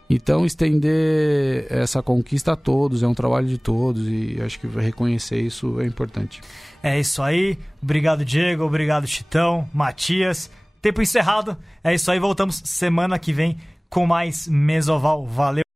Então, estender essa conquista a todos, é um trabalho de todos e acho que reconhecer isso é importante. É isso aí. Obrigado, Diego. Obrigado, Chitão, Matias. Tempo encerrado. É isso aí. Voltamos semana que vem com mais Mesoval. Valeu.